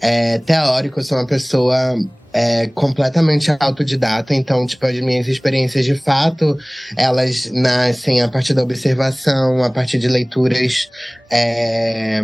é, teórico. Eu sou uma pessoa é, completamente autodidata, então, tipo, as minhas experiências de fato, elas nascem a partir da observação, a partir de leituras é,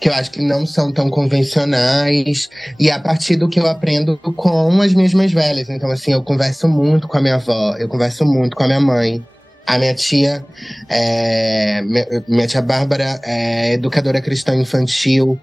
que eu acho que não são tão convencionais, e a partir do que eu aprendo com as minhas mais velhas. Então, assim, eu converso muito com a minha avó, eu converso muito com a minha mãe. A minha tia, é, minha tia Bárbara é educadora cristã infantil.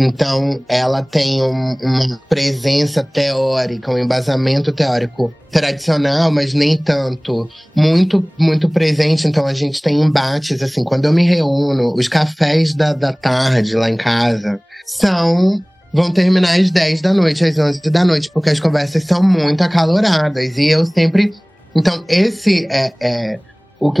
Então, ela tem um, uma presença teórica, um embasamento teórico tradicional, mas nem tanto. Muito, muito presente. Então, a gente tem embates, assim, quando eu me reúno, os cafés da, da tarde lá em casa são vão terminar às 10 da noite, às 11 da noite, porque as conversas são muito acaloradas. E eu sempre. Então, esse é, é o que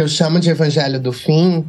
eu chamo de evangelho do fim,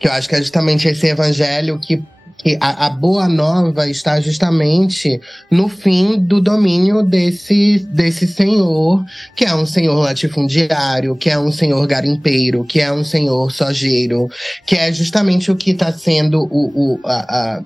que eu acho que é justamente esse evangelho que que a, a, boa nova está justamente no fim do domínio desse, desse senhor, que é um senhor latifundiário, que é um senhor garimpeiro, que é um senhor sojeiro, que é justamente o que está sendo o, o, a, a,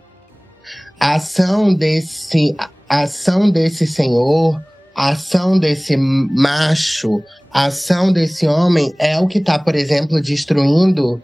a ação desse, a ação desse senhor, a ação desse macho, a ação desse homem é o que está, por exemplo, destruindo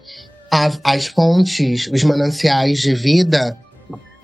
as, as fontes, os mananciais de vida,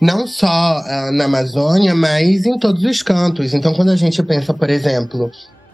não só uh, na Amazônia, mas em todos os cantos. Então, quando a gente pensa, por exemplo,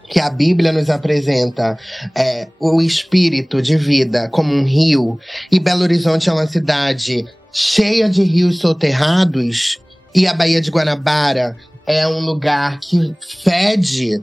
que a Bíblia nos apresenta é, o espírito de vida como um rio, e Belo Horizonte é uma cidade cheia de rios soterrados, e a Baía de Guanabara é um lugar que fede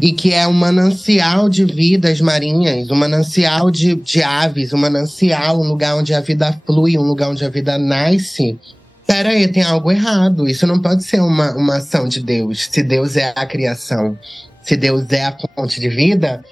e que é um manancial de vidas marinhas, um manancial de, de aves, um manancial, um lugar onde a vida flui, um lugar onde a vida nasce. Pera aí, tem algo errado. Isso não pode ser uma, uma ação de Deus. Se Deus é a criação, se Deus é a fonte de vida,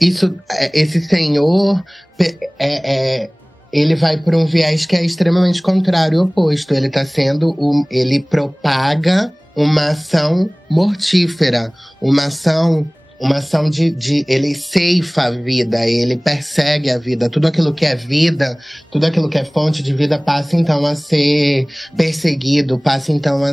isso, é, esse Senhor é, é, ele vai por um viés que é extremamente contrário e oposto. Ele está sendo, um, ele propaga uma ação mortífera, uma ação uma ação de, de, ele ceifa a vida, ele persegue a vida. Tudo aquilo que é vida, tudo aquilo que é fonte de vida passa então a ser perseguido, passa então a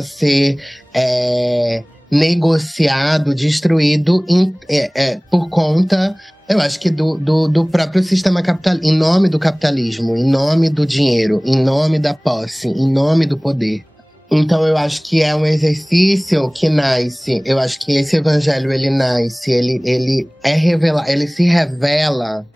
ser é, negociado, destruído em, é, é, por conta, eu acho que do, do, do próprio sistema capital, em nome do capitalismo, em nome do dinheiro, em nome da posse, em nome do poder. Então eu acho que é um exercício que nasce. Eu acho que esse evangelho ele nasce, ele, ele é revela, ele se revela,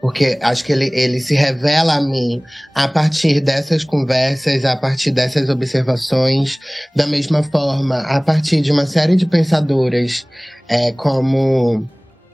porque acho que ele, ele se revela a mim a partir dessas conversas, a partir dessas observações, da mesma forma, a partir de uma série de pensadoras é, como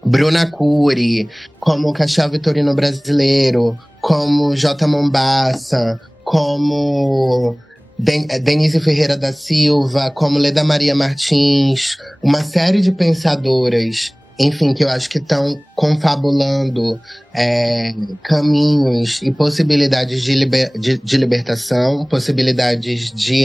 Bruna Cury, como Cachel Vitorino Brasileiro, como J. Mombassa, como Den eh, Denise Ferreira da Silva, como Leda Maria Martins, uma série de pensadoras, enfim, que eu acho que estão confabulando é, caminhos e possibilidades de, liber de, de, libertação, possibilidades de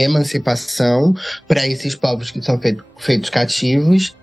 emancipação para esses povos que são feito, feitos cativos.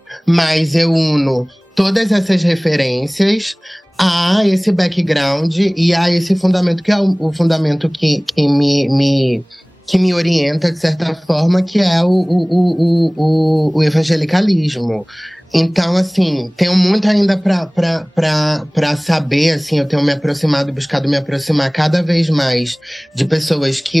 Mas eu uno todas essas referências a esse background e a esse fundamento, que é o fundamento que, que me, me que me orienta de certa forma, que é o, o, o, o, evangelicalismo. Então, assim, tenho muito ainda para saber, assim, eu tenho me aproximado, buscado me aproximar cada vez mais de pessoas que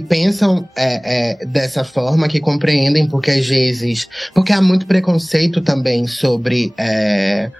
pensam é, é, dessa forma, que compreendem, porque às vezes. Porque há muito preconceito também sobre. É,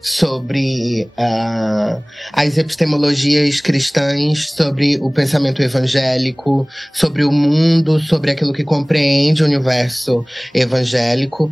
sobre uh, as epistemologias cristãs, sobre o pensamento evangélico, sobre o mundo, sobre aquilo que compreende o universo evangélico.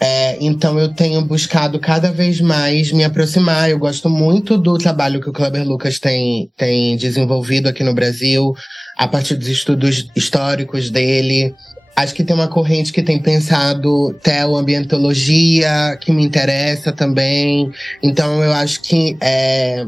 É, então eu tenho buscado cada vez mais me aproximar. Eu gosto muito do trabalho que o Kleber Lucas tem, tem desenvolvido aqui no Brasil, a partir dos estudos históricos dele. Acho que tem uma corrente que tem pensado teoambientologia, que me interessa também. Então eu acho que é,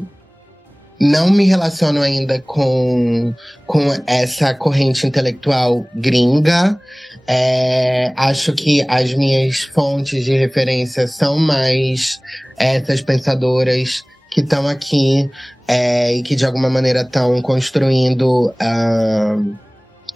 não me relaciono ainda com, com essa corrente intelectual gringa. É, acho que as minhas fontes de referência são mais essas pensadoras que estão aqui é, e que de alguma maneira estão construindo uh,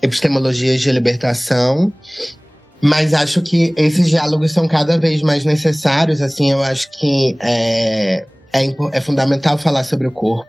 epistemologias de libertação. Mas acho que esses diálogos são cada vez mais necessários. Assim, eu acho que é, é, é fundamental falar sobre o corpo,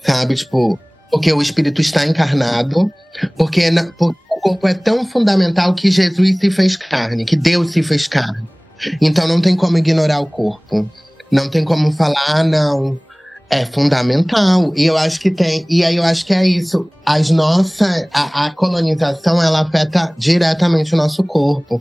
sabe? Tipo, porque o espírito está encarnado, porque, na, por, o corpo é tão fundamental que Jesus se fez carne, que Deus se fez carne. Então não tem como ignorar o corpo. Não tem como falar, ah, não. É fundamental. E eu acho que tem. E aí eu acho que é isso. As nossas. A, a colonização, ela afeta diretamente o nosso corpo.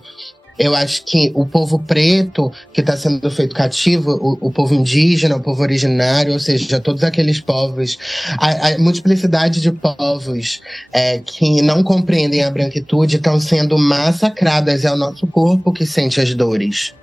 Eu acho que o povo preto que está sendo feito cativo, o, o, povo indígena, o povo originário, ou seja, todos aqueles povos, a, a multiplicidade de povos é, que não compreendem a branquitude estão sendo massacradas. É o nosso corpo que sente as dores.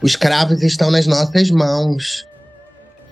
Os cravos estão nas nossas mãos.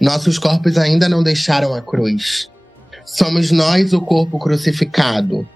Nossos corpos ainda não deixaram a cruz. Somos nós o corpo crucificado.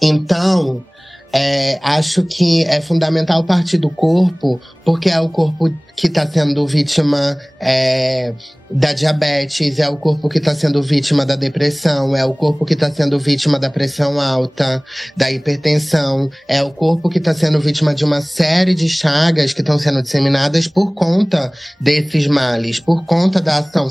Então, é, acho que é fundamental partir do corpo, porque é o corpo que está sendo vítima é, da diabetes, é o corpo que está sendo vítima da depressão, é o corpo que está sendo vítima da pressão alta, da hipertensão, é o corpo que está sendo vítima de uma série de chagas que estão sendo disseminadas por conta desses males, por conta da ação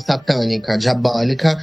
satânica, diabólica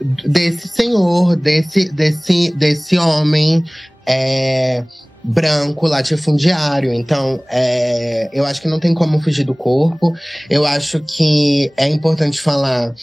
desse senhor, desse, desse, desse homem é, branco, latifundiário. Então, é, eu acho que não tem como fugir do corpo. Eu acho que é importante falar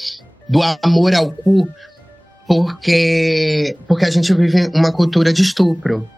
do amor ao cu, porque, porque a gente vive uma cultura de estupro.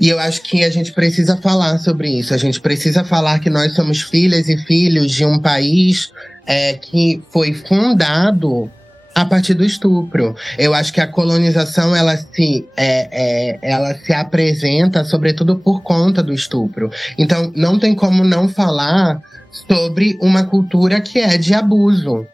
E eu acho que a gente precisa falar sobre isso. A gente precisa falar que nós somos filhas e filhos de um país é, que foi fundado a partir do estupro. Eu acho que a colonização ela se, é, é, ela se apresenta sobretudo por conta do estupro. Então não tem como não falar sobre uma cultura que é de abuso.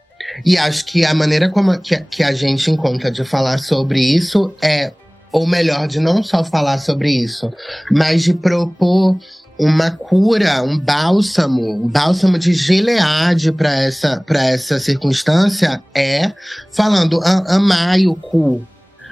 E acho que a maneira como a, que, que a gente encontra de falar sobre isso é, ou melhor, de não só falar sobre isso, mas de propor uma cura, um bálsamo, um bálsamo de Gileade para essa, essa circunstância é falando amai o cu,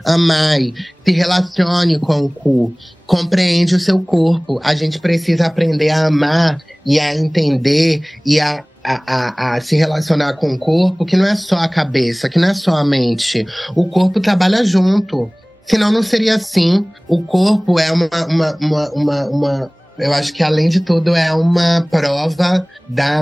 amai, se relacione com o cu, compreende o seu corpo. A gente precisa aprender a amar e a entender e a a, a, a, se relacionar com o corpo, que não é só a cabeça, que não é só a mente. O corpo trabalha junto. Senão não seria assim. O corpo é uma, uma, uma, uma, uma eu acho que, além de tudo, é uma prova da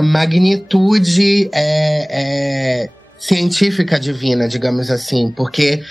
magnitude é, é, científica divina, digamos assim, porque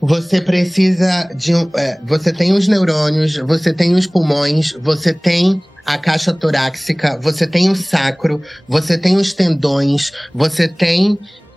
você precisa de. É, você tem os neurônios, você tem os pulmões, você tem a caixa torácica, você tem o sacro, você tem os tendões, você tem.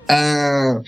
Uh,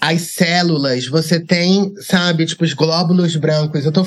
as células, você tem, sabe, tipo, os glóbulos brancos. Eu tô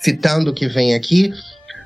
citando o que vem aqui,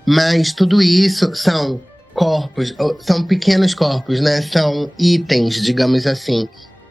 mas tudo isso são corpos, são pequenos corpos, né? São itens, digamos assim,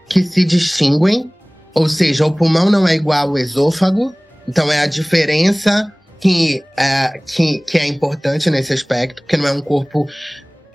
que se distinguem. Ou seja, o pulmão não é igual ao esôfago. Então é a diferença que é, que, que é importante nesse aspecto, porque não é um corpo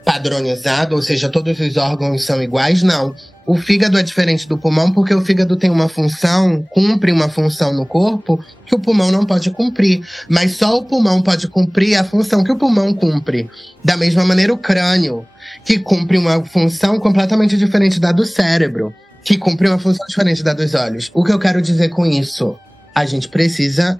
padronizado, ou seja, todos os órgãos são iguais, não. O fígado é diferente do pulmão porque o fígado tem uma função, cumpre uma função no corpo que o pulmão não pode cumprir. Mas só o pulmão pode cumprir a função que o pulmão cumpre. Da mesma maneira, o crânio, que cumpre uma função completamente diferente da do cérebro, que cumpre uma função diferente da dos olhos. O que eu quero dizer com isso? A gente precisa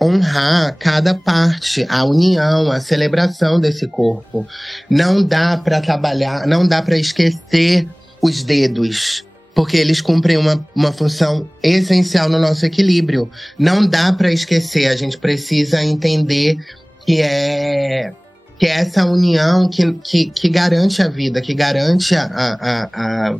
honrar cada parte, a união, a celebração desse corpo. Não dá para trabalhar, não dá para esquecer os dedos, porque eles cumprem uma, uma função essencial no nosso equilíbrio. Não dá para esquecer, a gente precisa entender que é que é essa união que, que, que garante a vida, que garante a, a, a,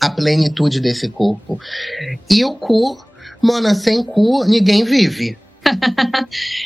a plenitude desse corpo. E o cu, Mona, sem cu, ninguém vive.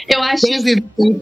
Eu acho. Quem vive sem?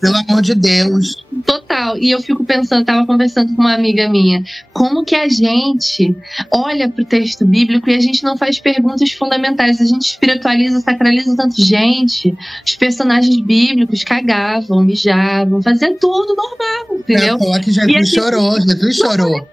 Pelo amor de Deus. Total. E eu fico pensando, tava conversando com uma amiga minha, como que a gente olha para o texto bíblico e a gente não faz perguntas fundamentais. A gente espiritualiza, sacraliza tanto. Gente, os personagens bíblicos cagavam, mijavam, faziam tudo normal, entendeu? É, que Jesus assim, chorou, Jesus chorou.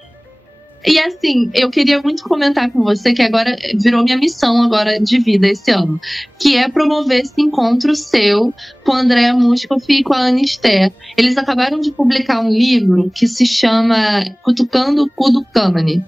E assim, eu queria muito comentar com você que agora virou minha missão agora de vida esse ano, que é promover esse encontro seu com a Andrea Muscoff e com a Anister. Eles acabaram de publicar um livro que se chama Cutucando o Cu do Cânone.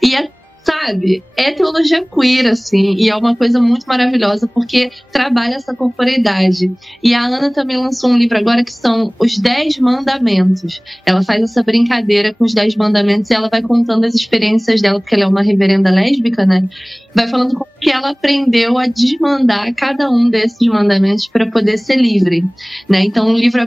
E é sabe? É teologia queer, assim, e é uma coisa muito maravilhosa porque trabalha essa corporeidade. E a Ana também lançou um livro agora que são os Dez Mandamentos. Ela faz essa brincadeira com os Dez Mandamentos e ela vai contando as experiências dela, porque ela é uma reverenda lésbica, né? Vai falando como que ela aprendeu a desmandar cada um desses mandamentos para poder ser livre, né? Então, o livro é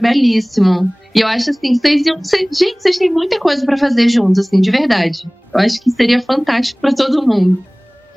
belíssimo. E eu acho assim, vocês iam. gente, vocês têm muita coisa para fazer juntos, assim, de verdade. Eu acho que seria fantástico para todo mundo.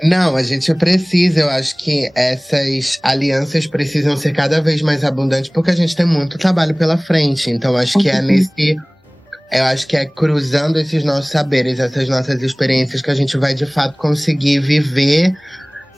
Não, a gente precisa. Eu acho que essas alianças precisam ser cada vez mais abundantes, porque a gente tem muito trabalho pela frente. Então, acho que é nesse. Eu acho que é cruzando esses nossos saberes, essas nossas experiências, que a gente vai de fato conseguir viver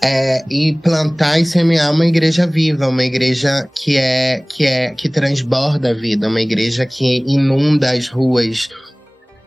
é, e plantar e semear uma igreja viva, uma igreja que é que é que transborda a vida, uma igreja que inunda as ruas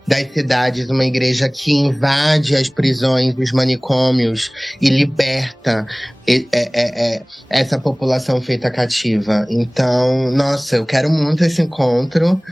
das cidades, uma igreja que invade as prisões, os manicômios e liberta é, é, é, essa população feita cativa. Então, nossa, eu quero muito esse encontro.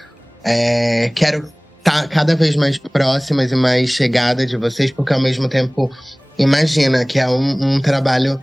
É, quero estar tá cada vez mais próximas e mais chegada de vocês, porque ao mesmo tempo Imagina que é um, um trabalho.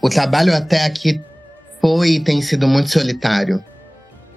O trabalho até aqui foi e tem sido muito solitário.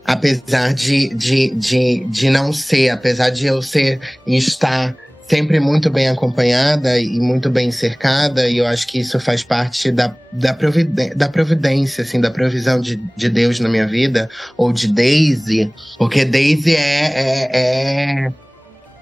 Apesar de, de, de, de não ser, apesar de eu ser e estar sempre muito bem acompanhada e muito bem cercada, e eu acho que isso faz parte da, da, providência, da providência, assim, da provisão de, de Deus na minha vida, ou de Daisy, porque Daisy é, é, é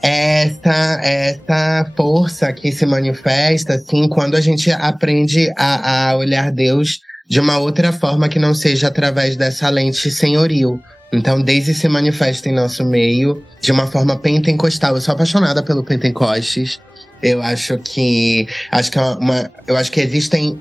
essa, essa força que se manifesta, assim, quando a gente aprende a, a olhar Deus de uma outra forma que não seja através dessa lente senhoril. Então, Daisy se manifesta em nosso meio de uma forma pentecostal. Eu sou apaixonada pelo Pentecostes. Eu acho que acho que é uma, eu acho que existem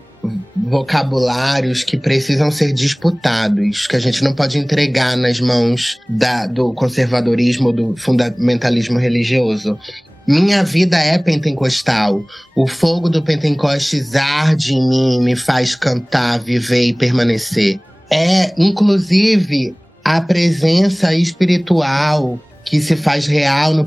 vocabulários que precisam ser disputados, que a gente não pode entregar nas mãos da, do conservadorismo, do fundamentalismo religioso. Minha vida é pentecostal. O fogo do Pentecostes arde em mim, me faz cantar, viver e permanecer. É, inclusive, a presença espiritual que se faz real no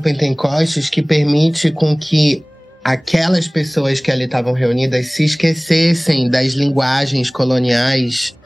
Pentecostes que permite com que aquelas pessoas que ali estavam reunidas se esquecessem das linguagens coloniais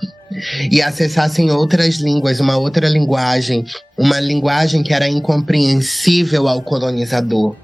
e acessassem outras línguas, uma outra linguagem, uma linguagem que era incompreensível ao colonizador.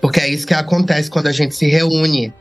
Porque é isso que acontece quando a gente se reúne.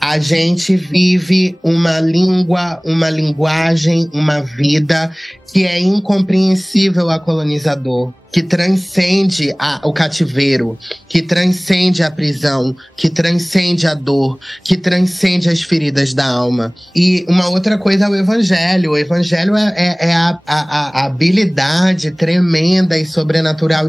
A gente vive uma língua, uma linguagem, uma vida que é incompreensível ao colonizador que transcende a, o cativeiro, que transcende a prisão, que transcende a dor, que transcende as feridas da alma. E uma outra coisa é o evangelho. O evangelho é, é, é a, a, a habilidade tremenda e sobrenatural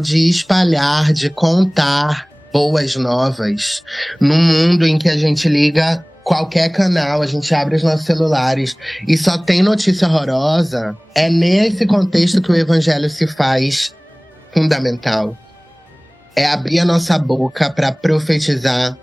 de espalhar, de contar boas novas num mundo em que a gente liga qualquer canal, a gente abre os nossos celulares e só tem notícia horrorosa, é nesse contexto que o evangelho se faz fundamental. é abrir a nossa boca para profetizar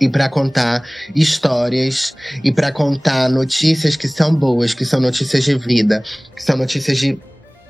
e para contar histórias e para contar notícias que são boas, que são notícias de vida, que são notícias de,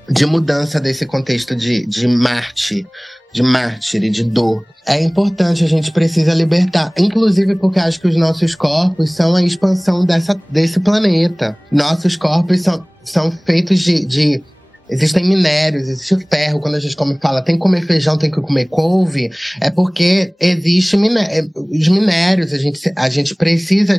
de mudança desse contexto de, de Marte, de mártir, de dor. É importante, a gente precisa libertar. Inclusive porque acho que os nossos corpos são a expansão dessa, desse planeta. Nossos corpos são, são feitos de, de Existem minérios, existe ferro. Quando a gente come fala tem que comer feijão, tem que comer couve, é porque existe miné é, os minérios. A gente, a gente precisa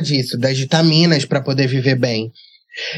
disso, das vitaminas para poder viver bem.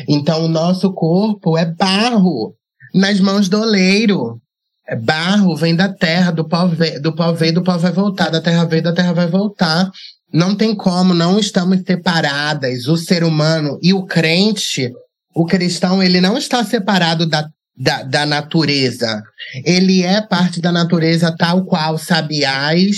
Então, o nosso corpo é barro nas mãos do oleiro. É barro, vem da terra, do pau, veio, do pau veio, do pau vai voltar, da terra veio, da terra vai voltar. Não tem como, não estamos separadas. O ser humano e o crente, o cristão, ele não está separado da, da, da natureza. Ele é parte da natureza tal qual sabiás,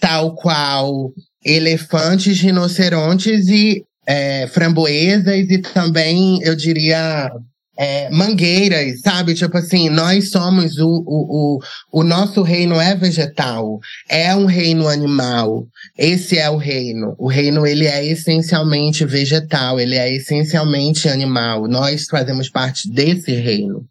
tal qual elefantes, rinocerontes e é, framboesas e também, eu diria, é, mangueiras, sabe? Tipo assim, nós somos o, o, o, o nosso reino é vegetal, é um reino animal. Esse é o reino. O reino ele é essencialmente vegetal, ele é essencialmente animal. Nós fazemos parte desse reino.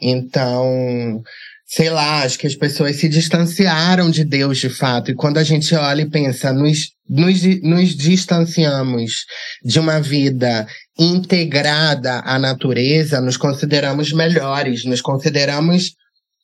Então, sei lá, acho que as pessoas se distanciaram de Deus de fato. E quando a gente olha e pensa, nos, nos, nos distanciamos de uma vida integrada à natureza, nos consideramos melhores, nos consideramos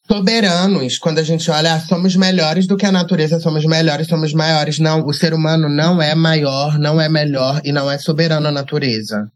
soberanos. Quando a gente olha, ah, somos melhores do que a natureza, somos melhores, somos maiores. Não, o ser humano não é maior, não é melhor e não é soberano à natureza.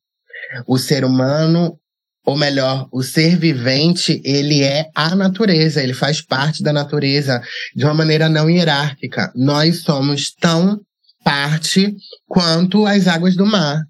O ser humano ou melhor, o ser vivente, ele é a natureza, ele faz parte da natureza de uma maneira não hierárquica. Nós somos tão parte quanto as águas do mar.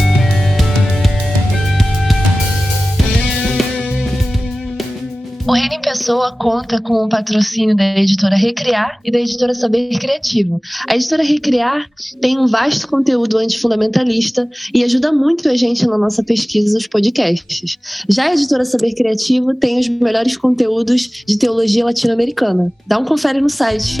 O Reino em Pessoa conta com o patrocínio da editora Recriar e da editora Saber Criativo. A editora Recriar tem um vasto conteúdo antifundamentalista e ajuda muito a gente na nossa pesquisa dos podcasts. Já a editora Saber Criativo tem os melhores conteúdos de teologia latino-americana. Dá um confere no site.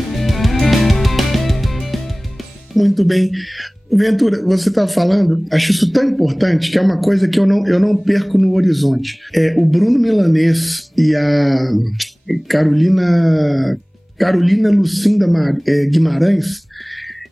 Muito bem. Ventura, você está falando, acho isso tão importante que é uma coisa que eu não, eu não perco no horizonte. É, o Bruno Milanês e a Carolina Carolina Lucinda é, Guimarães,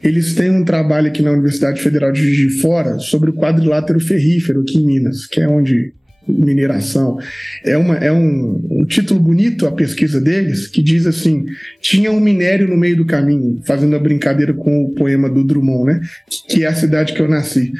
eles têm um trabalho aqui na Universidade Federal de Juiz de Fora sobre o quadrilátero ferrífero aqui em Minas, que é onde mineração. É, uma, é um, um, título bonito a pesquisa deles, que diz assim: tinha um minério no meio do caminho, fazendo a brincadeira com o poema do Drummond, né? Que é a cidade que eu nasci.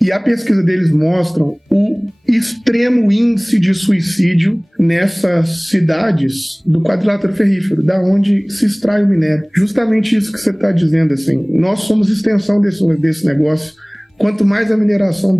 E a pesquisa deles mostra o extremo índice de suicídio nessas cidades do quadrilátero ferrífero, da onde se extrai o minério. Justamente isso que você está dizendo, assim. Nós somos extensão desse, desse negócio Quanto mais a mineração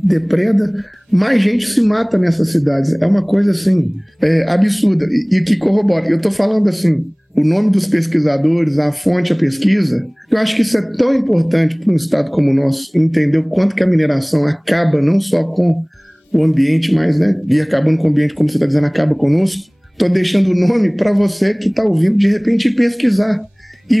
depreda, mais gente se mata nessas cidades. É uma coisa assim é, absurda e, e que corrobora. Eu estou falando assim, o nome dos pesquisadores, a fonte, a pesquisa. Eu acho que isso é tão importante para um estado como o nosso entender o quanto que a mineração acaba não só com o ambiente, mas né, e acabando com o ambiente, como você está dizendo, acaba conosco. Estou deixando o nome para você que está ouvindo de repente pesquisar e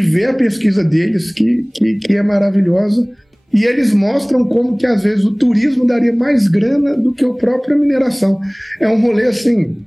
ver a pesquisa deles que, que, que é maravilhosa e eles mostram como que às vezes o turismo daria mais grana do que a própria mineração. É um rolê assim,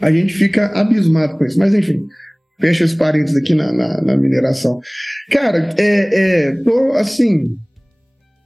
a gente fica abismado com isso. Mas enfim, fecha os parênteses aqui na, na, na mineração. Cara, é, é, tô assim,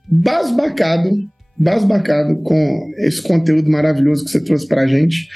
basbacado, basbacado com esse conteúdo maravilhoso que você trouxe pra gente.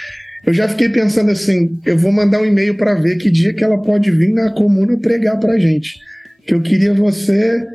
Eu já fiquei pensando assim, eu vou mandar um e-mail para ver que dia que ela pode vir na comuna pregar pra gente. Que eu queria você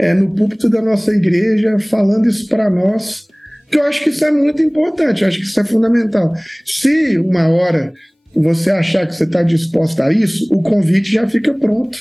é, no púlpito da nossa igreja, falando isso para nós, que eu acho que isso é muito importante, eu acho que isso é fundamental. Se uma hora você achar que você está disposta a isso, o convite já fica pronto.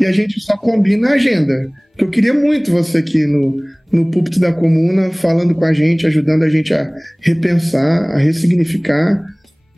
E a gente só combina a agenda. Que eu queria muito você aqui no, no púlpito da comuna, falando com a gente, ajudando a gente a repensar, a ressignificar.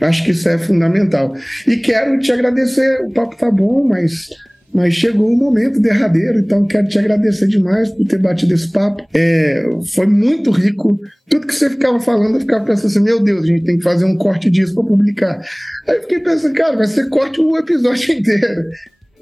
Acho que isso é fundamental. E quero te agradecer. O papo tá bom, mas mas chegou o momento derradeiro, então quero te agradecer demais por ter batido esse papo. É, foi muito rico. Tudo que você ficava falando, eu ficava pensando assim: meu Deus, a gente tem que fazer um corte disso para publicar. Aí eu fiquei pensando, cara, vai ser corte o episódio inteiro.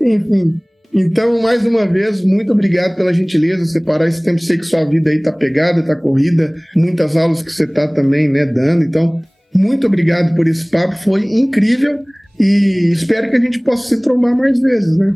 Enfim. Então, mais uma vez, muito obrigado pela gentileza, separar esse tempo. Sei que sua vida aí tá pegada, tá corrida, muitas aulas que você tá também, né, dando. Então, muito obrigado por esse papo, foi incrível e espero que a gente possa se trombar mais vezes, né?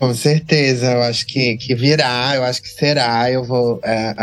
Com certeza, eu acho que, que virá, eu acho que será. Eu vou. É,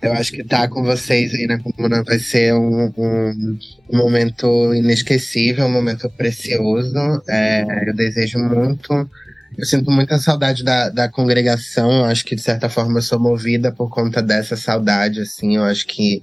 eu acho que estar tá com vocês aí na comuna vai ser um, um, um, momento inesquecível, um momento precioso. É, eu desejo muito. Eu sinto muita saudade da, da congregação. Eu acho que, de certa forma, eu sou movida por conta dessa saudade, assim. Eu acho que,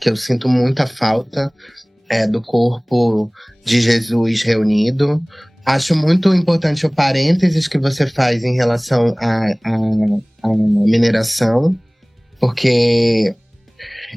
que eu sinto muita falta é, do corpo de Jesus reunido. Acho muito importante o parênteses que você faz em relação à, à, mineração, porque,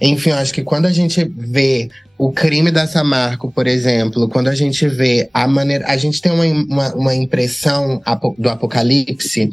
enfim, eu acho que quando a gente vê o crime da Samarco, por exemplo, quando a gente vê a maneira. A gente tem uma, uma, uma impressão do apocalipse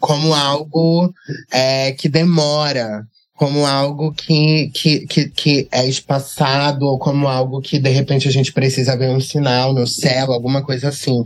como algo é, que demora como algo que, que, que, que, é espaçado ou como algo que de repente a gente precisa ver um sinal no céu, alguma coisa assim.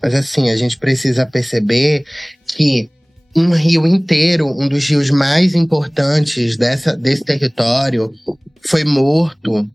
Mas assim, a gente precisa perceber que um rio inteiro, um dos rios mais importantes dessa, desse território, foi morto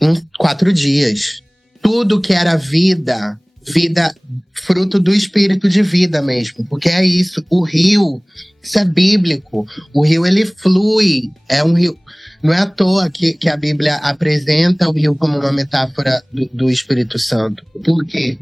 em quatro dias. Tudo que era vida, vida, fruto do espírito de vida mesmo, porque é isso. O rio isso é bíblico. O rio ele flui. É um rio. Não é à toa que, que a Bíblia apresenta o rio como uma metáfora do, do Espírito Santo. Por quê?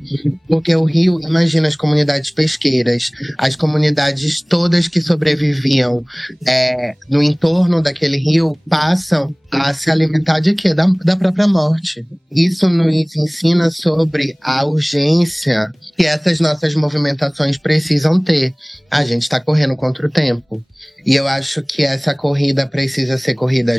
Porque o rio, imagina as comunidades pesqueiras, as comunidades todas que sobreviviam é, no entorno daquele rio passam a se alimentar de quê? Da, da própria morte. Isso nos ensina sobre a urgência que essas nossas movimentações precisam ter. A gente está correndo contra o tempo. E eu acho que essa corrida precisa ser corrida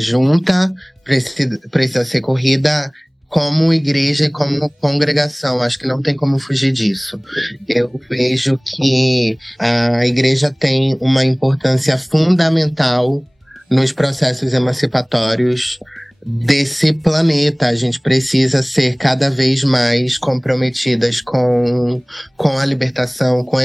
junta, precisa, precisa ser corrida como igreja e como congregação. Acho que não tem como fugir disso. Eu vejo que a igreja tem uma importância fundamental nos processos emancipatórios desse planeta. A gente precisa ser cada vez mais comprometidas com, com a libertação, com a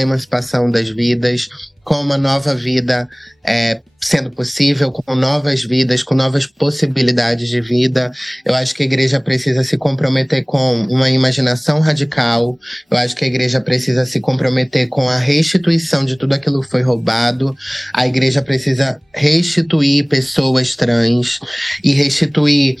emancipação das vidas, com uma nova vida é, sendo possível, com novas vidas, com novas possibilidades de vida. Eu acho que a igreja precisa se comprometer com uma imaginação radical. Eu acho que a igreja precisa se comprometer com a restituição de tudo aquilo que foi roubado. A igreja precisa restituir pessoas trans e restituir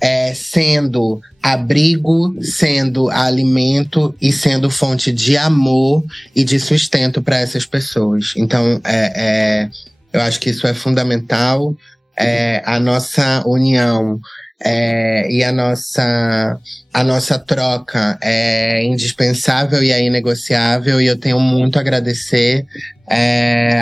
é, sendo abrigo, sendo alimento e sendo fonte de amor e de sustento para essas pessoas. Então, é, é eu acho que isso é fundamental. É, a nossa união é, e a nossa, a nossa troca é indispensável e é inegociável, e eu tenho muito a agradecer. É,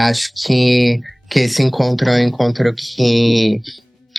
acho que, que esse encontro é um encontro que,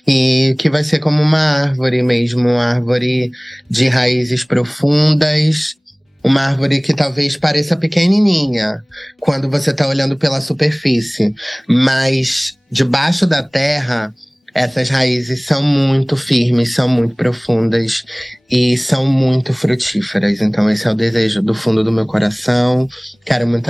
que, que vai ser como uma árvore mesmo uma árvore de raízes profundas uma árvore que talvez pareça pequenininha quando você está olhando pela superfície, mas debaixo da terra essas raízes são muito firmes, são muito profundas e são muito frutíferas. Então, esse é o desejo do fundo do meu coração. Quero muito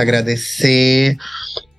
agradecer.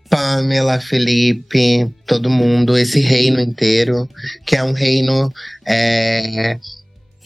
Pamela, Felipe, todo mundo, esse reino inteiro, que é um reino é,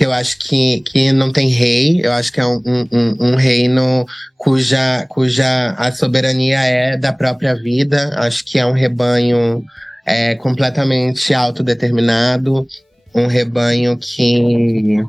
eu acho que, que não tem rei, eu acho que é um, um, um, reino cuja, cuja a soberania é da própria vida, acho que é um rebanho é, completamente autodeterminado, um rebanho que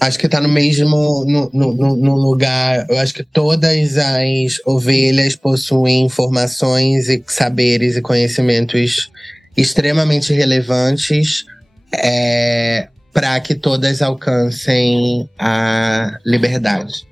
acho que está no mesmo no, no, no, lugar. Eu acho que todas as ovelhas possuem informações e saberes e conhecimentos extremamente relevantes. É, para que todas alcancem a liberdade.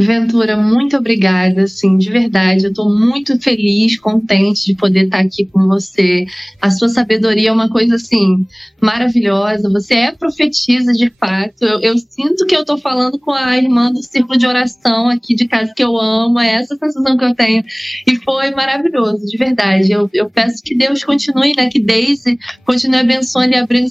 Ventura, muito obrigada, assim, de verdade. Eu tô muito feliz, contente de poder estar aqui com você. A sua sabedoria é uma coisa, assim, maravilhosa. Você é profetisa, de fato. Eu, eu sinto que eu tô falando com a irmã do círculo de oração aqui de casa que eu amo. É essa sensação que eu tenho. E foi maravilhoso, de verdade. Eu, eu peço que Deus continue, né? Que Daisy continue abençoando e abrindo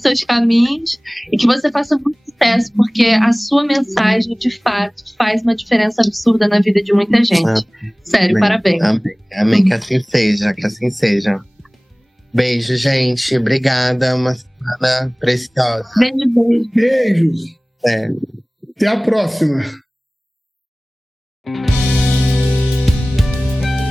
seus caminhos. E que você faça muito sucesso, porque a sua mensagem, de fato, faz uma diferença absurda na vida de muita gente. Amém. Sério, Amém. parabéns. Amém. Amém. Que assim seja, que assim seja. Beijo, gente. Obrigada. Uma semana preciosa. Beijo, beijo. Beijos. É. Até a próxima.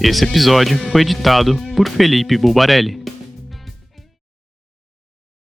Esse episódio foi editado por Felipe Bulbarelli.